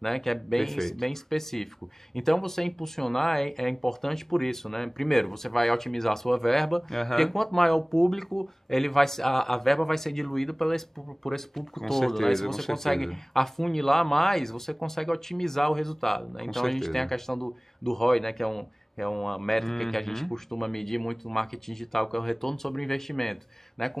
né, que é bem, bem específico. Então, você impulsionar é, é, importante por isso, né? Primeiro, você vai otimizar a sua verba, uhum. porque quanto maior o público, ele vai, a, a verba vai ser diluída por esse, por, por esse público com todo, certeza, né? Se você consegue certeza. afunilar mais, você consegue otimizar o resultado, né? Então, a gente tem a questão do, do ROI, né, que é um é uma métrica uhum. que a gente uhum. costuma medir muito no marketing digital, que é o retorno sobre o investimento. Né? Com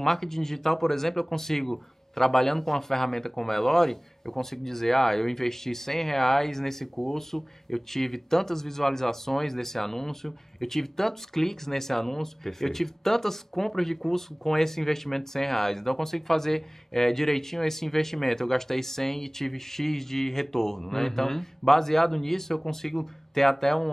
marketing digital, por exemplo, eu consigo trabalhando com uma ferramenta como a Elore, eu consigo dizer, ah, eu investi 100 reais nesse curso, eu tive tantas visualizações desse anúncio, eu tive tantos cliques nesse anúncio, Perfeito. eu tive tantas compras de curso com esse investimento de 100 reais. Então, eu consigo fazer é, direitinho esse investimento. Eu gastei 100 e tive X de retorno, né? Uhum. Então, baseado nisso, eu consigo ter até um,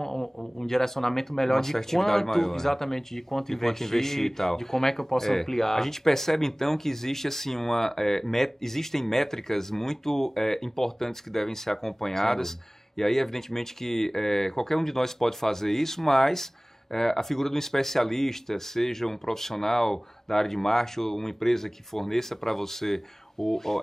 um, um direcionamento melhor Uma de quanto, maior, né? exatamente, de quanto de investir, quanto investir e tal. de como é que eu posso é, ampliar. A gente percebe, então, que existe, assim, uma... É, met, existem métricas muito é, importantes que devem ser acompanhadas, Sim. E aí, evidentemente, que é, qualquer um de nós pode fazer isso, mas é, a figura de um especialista, seja um profissional da área de marketing ou uma empresa que forneça para você o, o,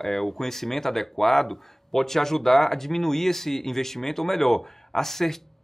é, o, conhecimento adequado, pode te ajudar a diminuir esse investimento, ou melhor,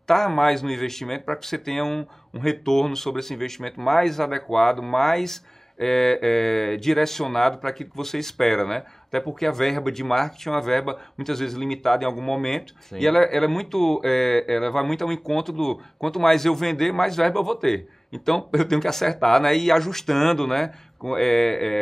acertar mais no investimento para que você tenha um, um retorno sobre esse investimento mais adequado, mais é, é, direcionado para aquilo que você espera, né? Até porque a verba de marketing é uma verba muitas vezes limitada em algum momento Sim. e ela, ela é muito, é, ela vai muito ao encontro do quanto mais eu vender, mais verba eu vou ter. Então eu tenho que acertar, né? E ir ajustando, né? Com, é,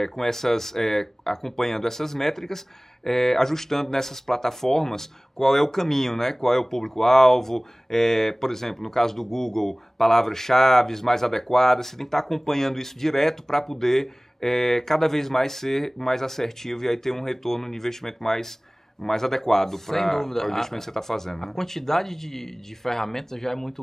é, com essas, é, acompanhando essas métricas é, ajustando nessas plataformas qual é o caminho, né? qual é o público-alvo, é, por exemplo, no caso do Google, palavras-chave mais adequadas, você tem que estar acompanhando isso direto para poder é, cada vez mais ser mais assertivo e aí ter um retorno de investimento mais mais adequado para o investimento a, que você está fazendo. A né? quantidade de, de ferramentas já é muito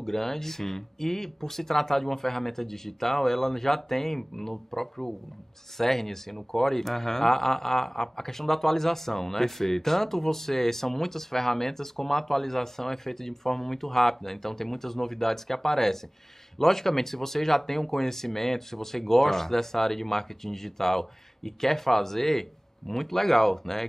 grande Sim. e por se tratar de uma ferramenta digital, ela já tem no próprio CERN, assim, no Core, uhum. a, a, a, a, questão da atualização. Né? Perfeito. Tanto você, são muitas ferramentas, como a atualização é feita de forma muito rápida, então tem muitas novidades que aparecem. Logicamente, se você já tem um conhecimento, se você gosta ah. dessa área de marketing digital e quer fazer, muito legal, né?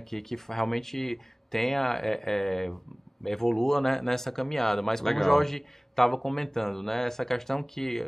Que, que realmente tenha, é, é, evolua né, nessa caminhada. Mas como legal. o Jorge estava comentando, né? Essa questão que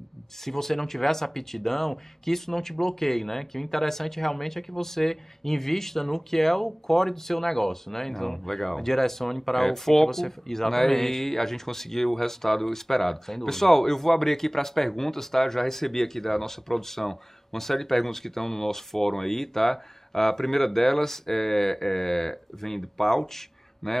se você não tiver essa aptidão, que isso não te bloqueie, né? Que o interessante realmente é que você invista no que é o core do seu negócio, né? Então, não, legal. direcione para é, o foco, que você... Exatamente. Né? E a gente conseguir o resultado esperado. Pessoal, eu vou abrir aqui para as perguntas, tá? Eu já recebi aqui da nossa produção uma série de perguntas que estão no nosso fórum aí, tá? A primeira delas é, é, vem do Paut, né,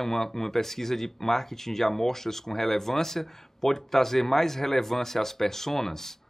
uma, uma pesquisa de marketing de amostras com relevância pode trazer mais relevância às personas?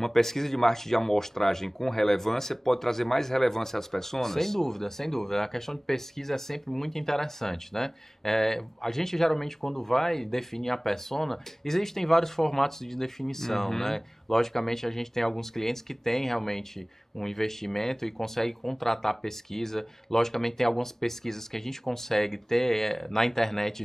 uma pesquisa de marketing de amostragem com relevância pode trazer mais relevância às pessoas? Sem dúvida, sem dúvida. A questão de pesquisa é sempre muito interessante, né? É, a gente geralmente quando vai definir a persona, existem vários formatos de definição, uhum. né? Logicamente a gente tem alguns clientes que têm realmente um investimento e consegue contratar pesquisa. Logicamente tem algumas pesquisas que a gente consegue ter é, na internet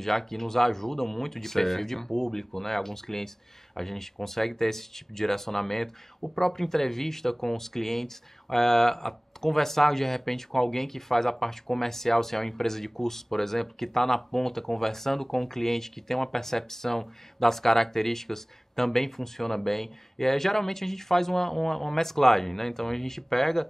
já que nos ajudam muito de certo. perfil de público, né? Alguns clientes a gente consegue ter esse tipo de direcionamento. O próprio entrevista com os clientes, é, conversar de repente com alguém que faz a parte comercial, se é uma empresa de cursos, por exemplo, que está na ponta conversando com o cliente, que tem uma percepção das características, também funciona bem. E é, geralmente a gente faz uma, uma, uma mesclagem, né? Então a gente pega.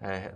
É,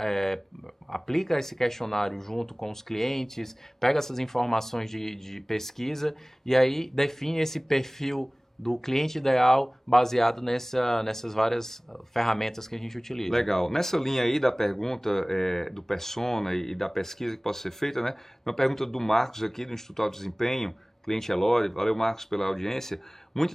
é, aplica esse questionário junto com os clientes, pega essas informações de, de pesquisa e aí define esse perfil do cliente ideal baseado nessa, nessas várias ferramentas que a gente utiliza. Legal. Nessa linha aí da pergunta é, do persona e da pesquisa que pode ser feita, né? Uma pergunta do Marcos aqui do Instituto de Desempenho, cliente Elore, valeu Marcos pela audiência. Muito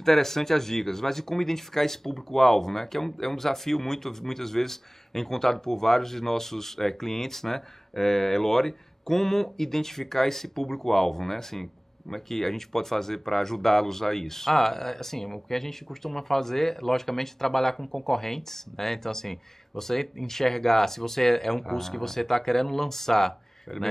interessante as dicas, mas e como identificar esse público-alvo, né? Que é um, é um desafio muito, muitas vezes encontrado por vários de nossos é, clientes, né? É, Elore, como identificar esse público-alvo, né? Assim, como é que a gente pode fazer para ajudá-los a isso? Ah, assim, o que a gente costuma fazer, logicamente, é trabalhar com concorrentes, né? Então, assim, você enxergar, se você é um curso ah. que você está querendo lançar né,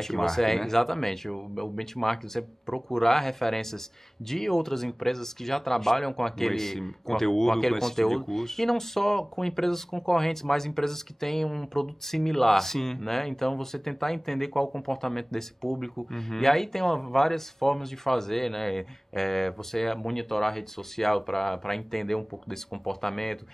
que você é, né? Exatamente, o, o, benchmark, você procurar referências de outras empresas que já trabalham com aquele com conteúdo, com aquele com conteúdo tipo e não só com empresas concorrentes, mas empresas que têm um produto similar, Sim. né? Então você tentar entender qual o comportamento desse público uhum. e aí tem uma, várias formas de fazer, né? É, você monitorar a rede social para entender um pouco desse comportamento,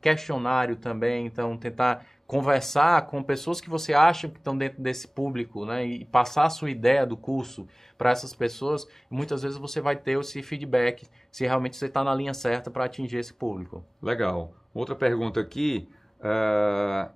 questionário também, então tentar conversar com pessoas que você acha que estão dentro desse público, né, e passar a sua ideia do curso para essas pessoas, muitas vezes você vai ter esse feedback se realmente você está na linha certa para atingir esse público. Legal. Outra pergunta aqui, uh,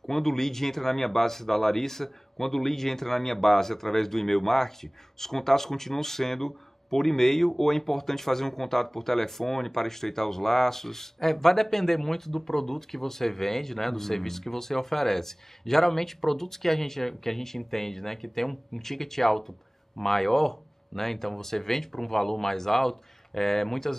quando o lead entra na minha base da Larissa, quando o lead entra na minha base através do e-mail marketing, os contatos continuam sendo por e-mail ou é importante fazer um contato por telefone para estreitar os laços? É, vai depender muito do produto que você vende, né, do hum. serviço que você oferece. Geralmente, produtos que a gente, que a gente entende, né, que tem um, um ticket alto maior, né, então você vende por um valor mais alto, é, muitas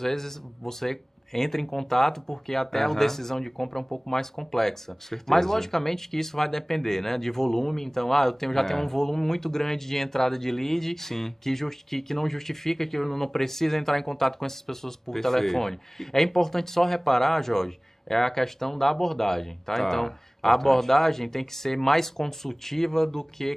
vezes você entra em contato porque até uhum. a decisão de compra é um pouco mais complexa. Mas logicamente que isso vai depender, né, de volume. Então, ah, eu tenho, já é. tenho um volume muito grande de entrada de lead Sim. Que, just, que, que não justifica que eu não preciso entrar em contato com essas pessoas por Perfeito. telefone. É importante só reparar, Jorge, é a questão da abordagem, tá? tá então, a abordagem tem que ser mais consultiva do que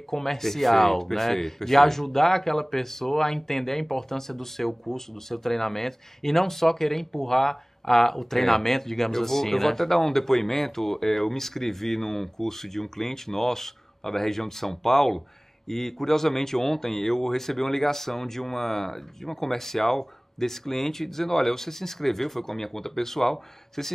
comercial, perfeito, né? Perfeito, perfeito. De ajudar aquela pessoa a entender a importância do seu curso, do seu treinamento e não só querer empurrar a, o treinamento, é, digamos eu vou, assim. Eu né? vou até dar um depoimento. É, eu me inscrevi num curso de um cliente nosso, lá da região de São Paulo, e curiosamente ontem eu recebi uma ligação de uma, de uma comercial desse cliente dizendo: Olha, você se inscreveu, foi com a minha conta pessoal, você se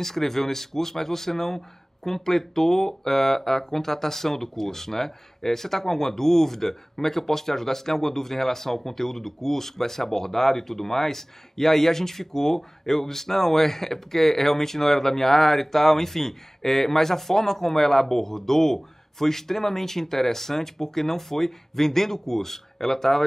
inscreveu nesse curso, mas você não completou uh, a contratação do curso, né? É, você está com alguma dúvida? Como é que eu posso te ajudar? Você tem alguma dúvida em relação ao conteúdo do curso que vai ser abordado e tudo mais? E aí a gente ficou, eu disse, não, é, é porque realmente não era da minha área e tal, enfim. É, mas a forma como ela abordou foi extremamente interessante porque não foi vendendo o curso. Ela estava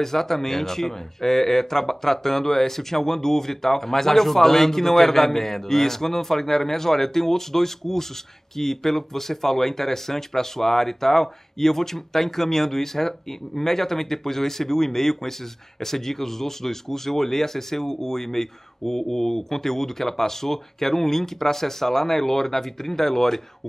exatamente, exatamente. É, é, tra tratando é, se eu tinha alguma dúvida e tal. É mais quando eu falei que não era da minha. Né? Isso, quando eu falei que não era minha, olha, eu tenho outros dois cursos que, pelo que você falou, é interessante para a sua área e tal, e eu vou te estar tá encaminhando isso. Imediatamente depois eu recebi o e-mail com esses, essa dica dos outros dois cursos, eu olhei, acessei o, o e-mail o, o conteúdo que ela passou, que era um link para acessar lá na Elore, na vitrine da Elore, o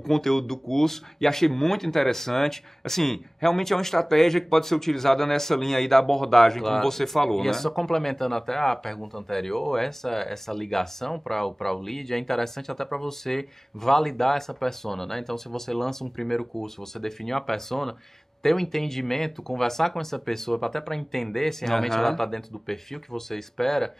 conteúdo do curso, e achei muito interessante. Assim, realmente é uma estratégia que pode ser utilizada nessa linha aí da abordagem, claro. como você falou. E né? só complementando até a pergunta anterior, essa, essa ligação para o lead é interessante até para você validar essa persona. Né? Então, se você lança um primeiro curso, você definiu a persona, ter o um entendimento, conversar com essa pessoa, até para entender se realmente uhum. ela está dentro do perfil que você espera,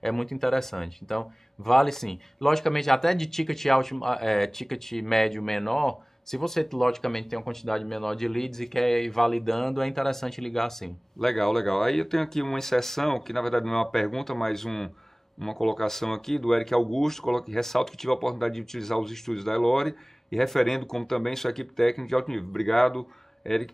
é muito interessante. Então, vale sim. Logicamente, até de ticket, alto, é, ticket médio menor, se você, logicamente, tem uma quantidade menor de leads e quer ir validando, é interessante ligar sim. Legal, legal. Aí eu tenho aqui uma exceção, que na verdade não é uma pergunta, mas um, uma colocação aqui do Eric Augusto, coloca, ressalto que tive a oportunidade de utilizar os estúdios da Elore e referendo como também sua equipe técnica de alto nível. Obrigado Eric,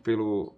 pelo,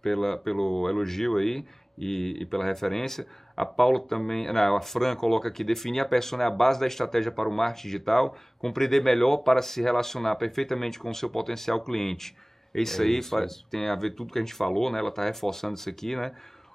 pela, pelo elogio aí e, e, pela referência. A Paula também, não, a Fran coloca aqui, definir a persona é a base da estratégia para o marketing digital, compreender melhor para se relacionar perfeitamente com o seu potencial cliente. É isso é aí, isso, faz, isso. tem a ver tudo que a gente falou, né? Ela está reforçando isso aqui, né?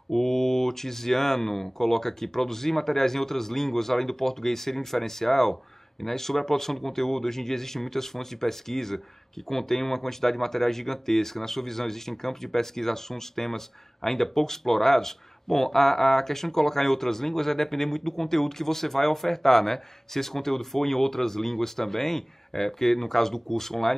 O Tiziano coloca aqui, produzir materiais em outras línguas, além do português, ser um diferencial. Né? Sobre a produção do conteúdo, hoje em dia existem muitas fontes de pesquisa que contêm uma quantidade de materiais gigantesca. Na sua visão, existem campos de pesquisa, assuntos, temas ainda pouco explorados? Bom, a, a, questão de colocar em outras línguas vai depender muito do conteúdo que você vai ofertar, né? Se esse conteúdo for em outras línguas também, é, porque no caso do curso online,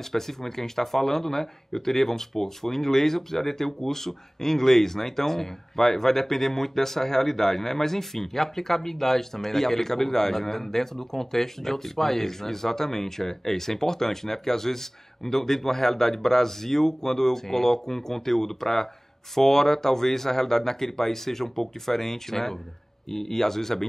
especificamente que a gente está falando, né? Eu teria, vamos supor, se for em inglês, eu precisaria ter o curso em inglês, né? Então, vai, vai depender muito dessa realidade, né? Mas enfim. E a aplicabilidade também. E aplicabilidade, curso, né? Dentro do contexto de Daquele outros países, contexto. né? Exatamente, é. é. Isso é importante, né? Porque às vezes, dentro de uma realidade Brasil, quando eu Sim. coloco um conteúdo para Fora, talvez a realidade naquele país seja um pouco diferente, Sem né? Dúvida. E, e, às vezes é bem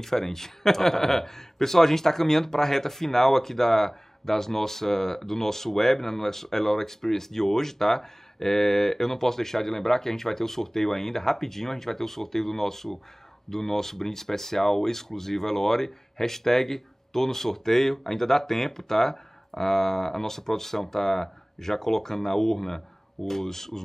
diferente. Pessoal, a gente está caminhando para a reta final aqui da, das nossa, do nosso web, no nosso Elora Experience de hoje, tá? É, eu não posso deixar de lembrar que a gente vai ter o sorteio ainda, rapidinho, a gente vai ter o sorteio do nosso, do nosso brinde especial exclusivo Elore. Hashtag tô no sorteio, ainda dá tempo, tá? A, a nossa produção tá já colocando na urna os, os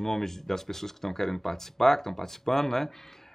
nomes das pessoas que estão querendo participar, que estão participando, né?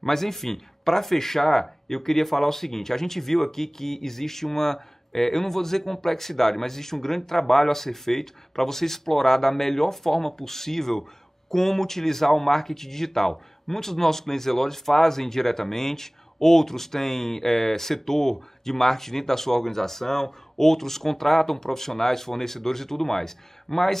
Mas enfim, para fechar, eu queria falar o seguinte: a gente viu aqui que existe uma, é, eu não vou dizer complexidade, mas existe um grande trabalho a ser feito para você explorar da melhor forma possível como utilizar o marketing digital. Muitos dos nossos clientes Elores fazem diretamente, outros têm é, setor de marketing dentro da sua organização, outros contratam profissionais, fornecedores e tudo mais. Mas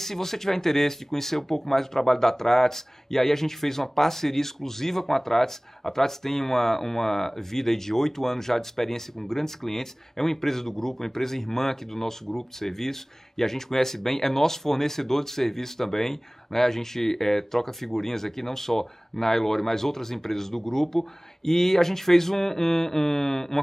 se você tiver interesse de conhecer um pouco mais do trabalho da Trates, e aí a gente fez uma parceria exclusiva com a Trates. A Trates tem uma, uma vida de oito anos já de experiência com grandes clientes, é uma empresa do grupo, uma empresa irmã aqui do nosso grupo de serviço, e a gente conhece bem, é nosso fornecedor de serviço também. Né? A gente é, troca figurinhas aqui, não só na Elore, mas outras empresas do grupo. E a gente fez um, um, um, uma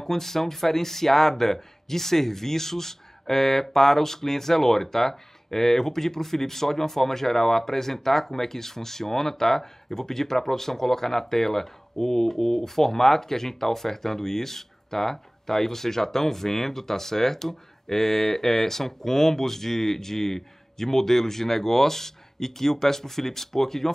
condição diferenciada de serviços é, para os clientes Elore, tá? É, eu vou pedir para o Felipe, só de uma forma geral, apresentar como é que isso funciona, tá? Eu vou pedir para a produção colocar na tela o, o, o formato que a gente está ofertando isso, tá? Tá aí, vocês já estão vendo, tá certo? É, são combos de, de, de modelos de negócios e que eu peço para o Felipe expor aqui de uma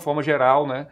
forma geral, né?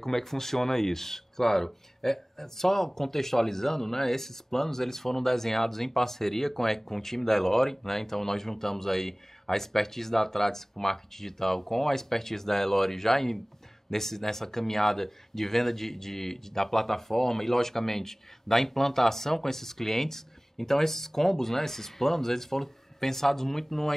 Como é que funciona isso. Claro. É, é, só contextualizando, né? Esses planos eles foram desenhados em parceria com, com o time da Elore, né? Então nós juntamos aí a expertise da Tratis para o marketing digital com a expertise da Elore já em, nesse, nessa caminhada de venda de, de, de, da plataforma e, logicamente, da implantação com esses clientes. Então, esses combos, né, esses planos, eles foram pensados muito numa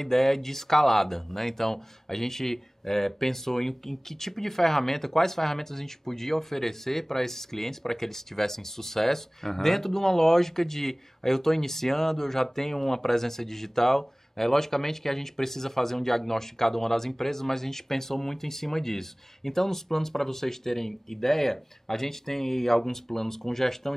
ideia de escalada, né? Então, a gente é, pensou em, em, que tipo de ferramenta, quais ferramentas a gente podia oferecer para esses clientes para que eles tivessem sucesso, uhum. dentro de uma lógica de eu estou iniciando, eu já tenho uma presença digital, é, logicamente que a gente precisa fazer um diagnóstico de cada uma das empresas, mas a gente pensou muito em cima disso. Então, nos planos, para vocês terem ideia, a gente tem alguns planos com gestão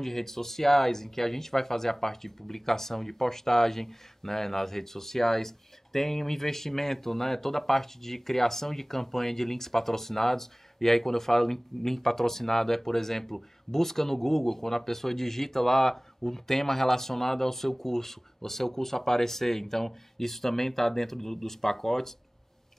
de redes sociais, em que a gente vai fazer a parte de publicação, de postagem né, nas redes sociais. Tem um investimento, né, toda a parte de criação de campanha de links patrocinados. E aí, quando eu falo link, link patrocinado, é, por exemplo, busca no Google, quando a pessoa digita lá um tema relacionado ao seu curso, o seu curso aparecer. Então, isso também está dentro do, dos pacotes.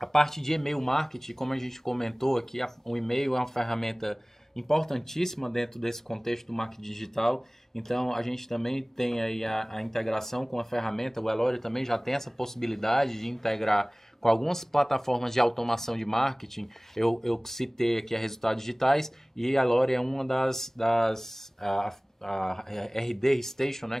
A parte de e-mail marketing, como a gente comentou aqui, o e-mail é uma ferramenta importantíssima dentro desse contexto do marketing digital. Então, a gente também tem aí a, a integração com a ferramenta. O Elore também já tem essa possibilidade de integrar com algumas plataformas de automação de marketing. Eu, eu citei aqui a Resultados Digitais e a Elore é uma das, das a, a RD Station, né,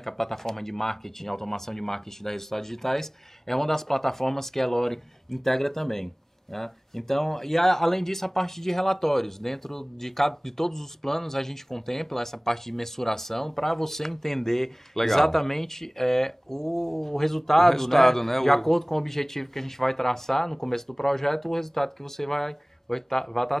que é a plataforma de marketing, automação de marketing da Resultados Digitais, é uma das plataformas que a Lore integra também. Né? Então, e a, além disso, a parte de relatórios. Dentro de, cada, de todos os planos, a gente contempla essa parte de mensuração para você entender Legal. exatamente é, o resultado, o resultado né? né? de o... acordo com o objetivo que a gente vai traçar no começo do projeto, o resultado que você vai vai estar tá, tá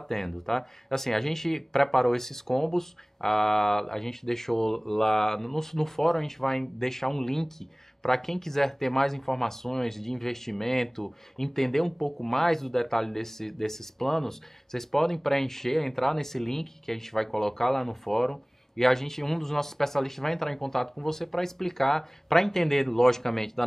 tendo, tá? Assim, a gente preparou esses combos, a, a gente deixou lá no, no fórum, a gente vai deixar um link para quem quiser ter mais informações de investimento, entender um pouco mais do detalhe desse, desses planos, vocês podem preencher, entrar nesse link que a gente vai colocar lá no fórum e a gente, um dos nossos especialistas vai entrar em contato com você para explicar, para entender, logicamente, da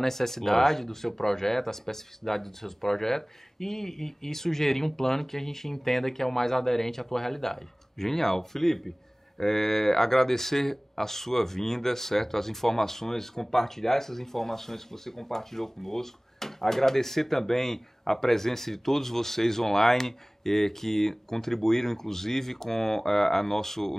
necessidade Lógico. do seu projeto, a especificidade do seu projeto e, e, e, sugerir um plano que a gente entenda que é o mais aderente à tua realidade. Genial. Felipe, é, agradecer a sua vinda, certo? As informações, compartilhar essas informações que você compartilhou conosco. Agradecer também a presença de todos vocês online eh, que contribuíram, inclusive, com a, a, nosso, o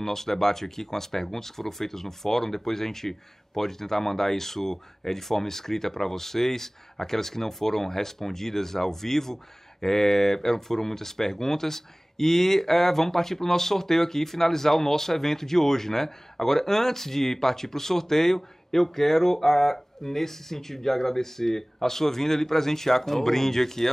nosso debate aqui, com as perguntas que foram feitas no fórum. Depois a gente pode tentar mandar isso eh, de forma escrita para vocês. Aquelas que não foram respondidas ao vivo, eh, foram muitas perguntas. E é, vamos partir para o nosso sorteio aqui e finalizar o nosso evento de hoje, né? Agora, antes de partir para o sorteio, eu quero, a, nesse sentido de agradecer a sua vinda, lhe presentear com oh. um brinde aqui. É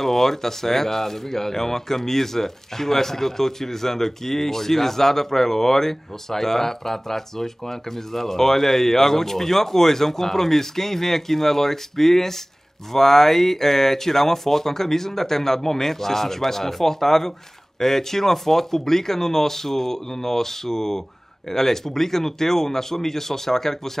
Lore, tá certo? Obrigado, obrigado. É uma camisa, estilo essa que eu estou utilizando aqui, estilizada para Elore. Vou sair tá? para Trates hoje com a camisa da Elore. Olha aí, eu vou te pedir uma coisa, um ah. compromisso. Ah. Quem vem aqui no Elore Experience vai é, tirar uma foto com a camisa em um determinado momento, claro, você se sentir mais claro. confortável. É, tira uma foto, publica no nosso, no nosso aliás, publica no teu, na sua mídia social aquela que você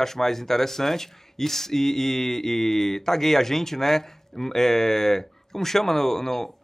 acha mais interessante e, e, e, e tagueia a gente, né? É, como chama no, no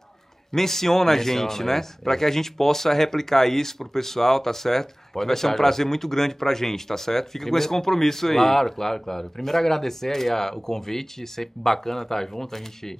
menciona, menciona, a gente, né? Para que a gente possa replicar isso para o pessoal, tá certo? Pode Vai ser um prazer já. muito grande para a gente, tá certo? Fica Primeiro, com esse compromisso aí. Claro, claro, claro. Primeiro agradecer aí a, o convite, sempre bacana estar junto. A gente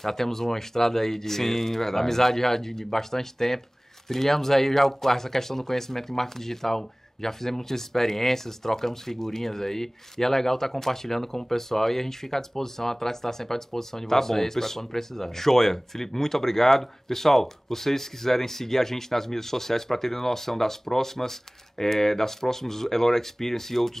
já temos uma estrada aí de Sim, amizade já de, de bastante tempo. Trilhamos aí já essa questão do conhecimento em marketing digital já fizemos muitas experiências, trocamos figurinhas aí. E é legal estar tá compartilhando com o pessoal e a gente fica à disposição, atrás está sempre à disposição de tá vocês para quando precisar. Joia. Felipe, muito obrigado. Pessoal, vocês quiserem seguir a gente nas mídias sociais para terem noção das próximas, é, das próximas Elora Experience e outros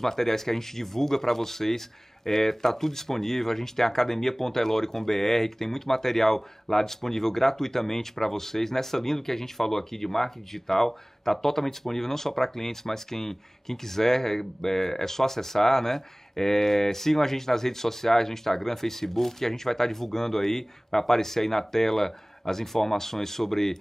materiais que a gente divulga para vocês. É, tá tudo disponível. A gente tem a academia.elore.br, que tem muito material lá disponível gratuitamente para vocês. Nessa linha do que a gente falou aqui de marketing digital, está totalmente disponível não só para clientes, mas quem, quem quiser, é, é só acessar, né? É, sigam a gente nas redes sociais, no Instagram, Facebook, que a gente vai estar tá divulgando aí, vai aparecer aí na tela as informações sobre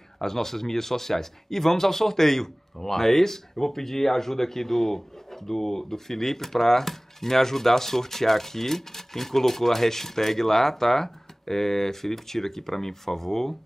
as nossas mídias sociais. E vamos ao sorteio. Vamos lá. Não é isso? Eu vou pedir a ajuda aqui do, do, do Felipe para me ajudar a sortear aqui. Quem colocou a hashtag lá, tá? É, Felipe, tira aqui para mim, por favor.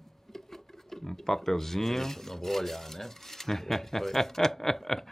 Um papelzinho. Eu não vou olhar, né?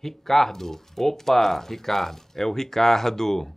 Ricardo. Opa! Ricardo. É o Ricardo.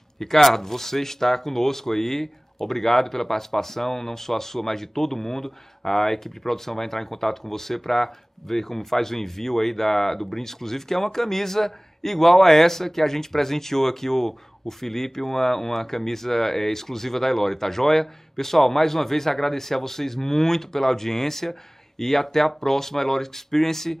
Ricardo, você está conosco aí. Obrigado pela participação, não só a sua, mas de todo mundo. A equipe de produção vai entrar em contato com você para ver como faz o envio aí da, do brinde exclusivo, que é uma camisa igual a essa que a gente presenteou aqui o, o Felipe, uma, uma camisa é, exclusiva da Elore, tá joia? Pessoal, mais uma vez agradecer a vocês muito pela audiência e até a próxima Elore Experience.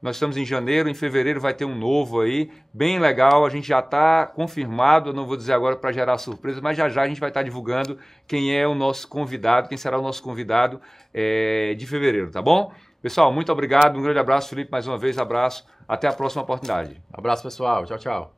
Nós estamos em janeiro, em fevereiro vai ter um novo aí, bem legal. A gente já está confirmado, eu não vou dizer agora para gerar surpresa, mas já já a gente vai estar tá divulgando quem é o nosso convidado, quem será o nosso convidado é, de fevereiro, tá bom? Pessoal, muito obrigado, um grande abraço, Felipe, mais uma vez, abraço. Até a próxima oportunidade. Abraço, pessoal. Tchau, tchau.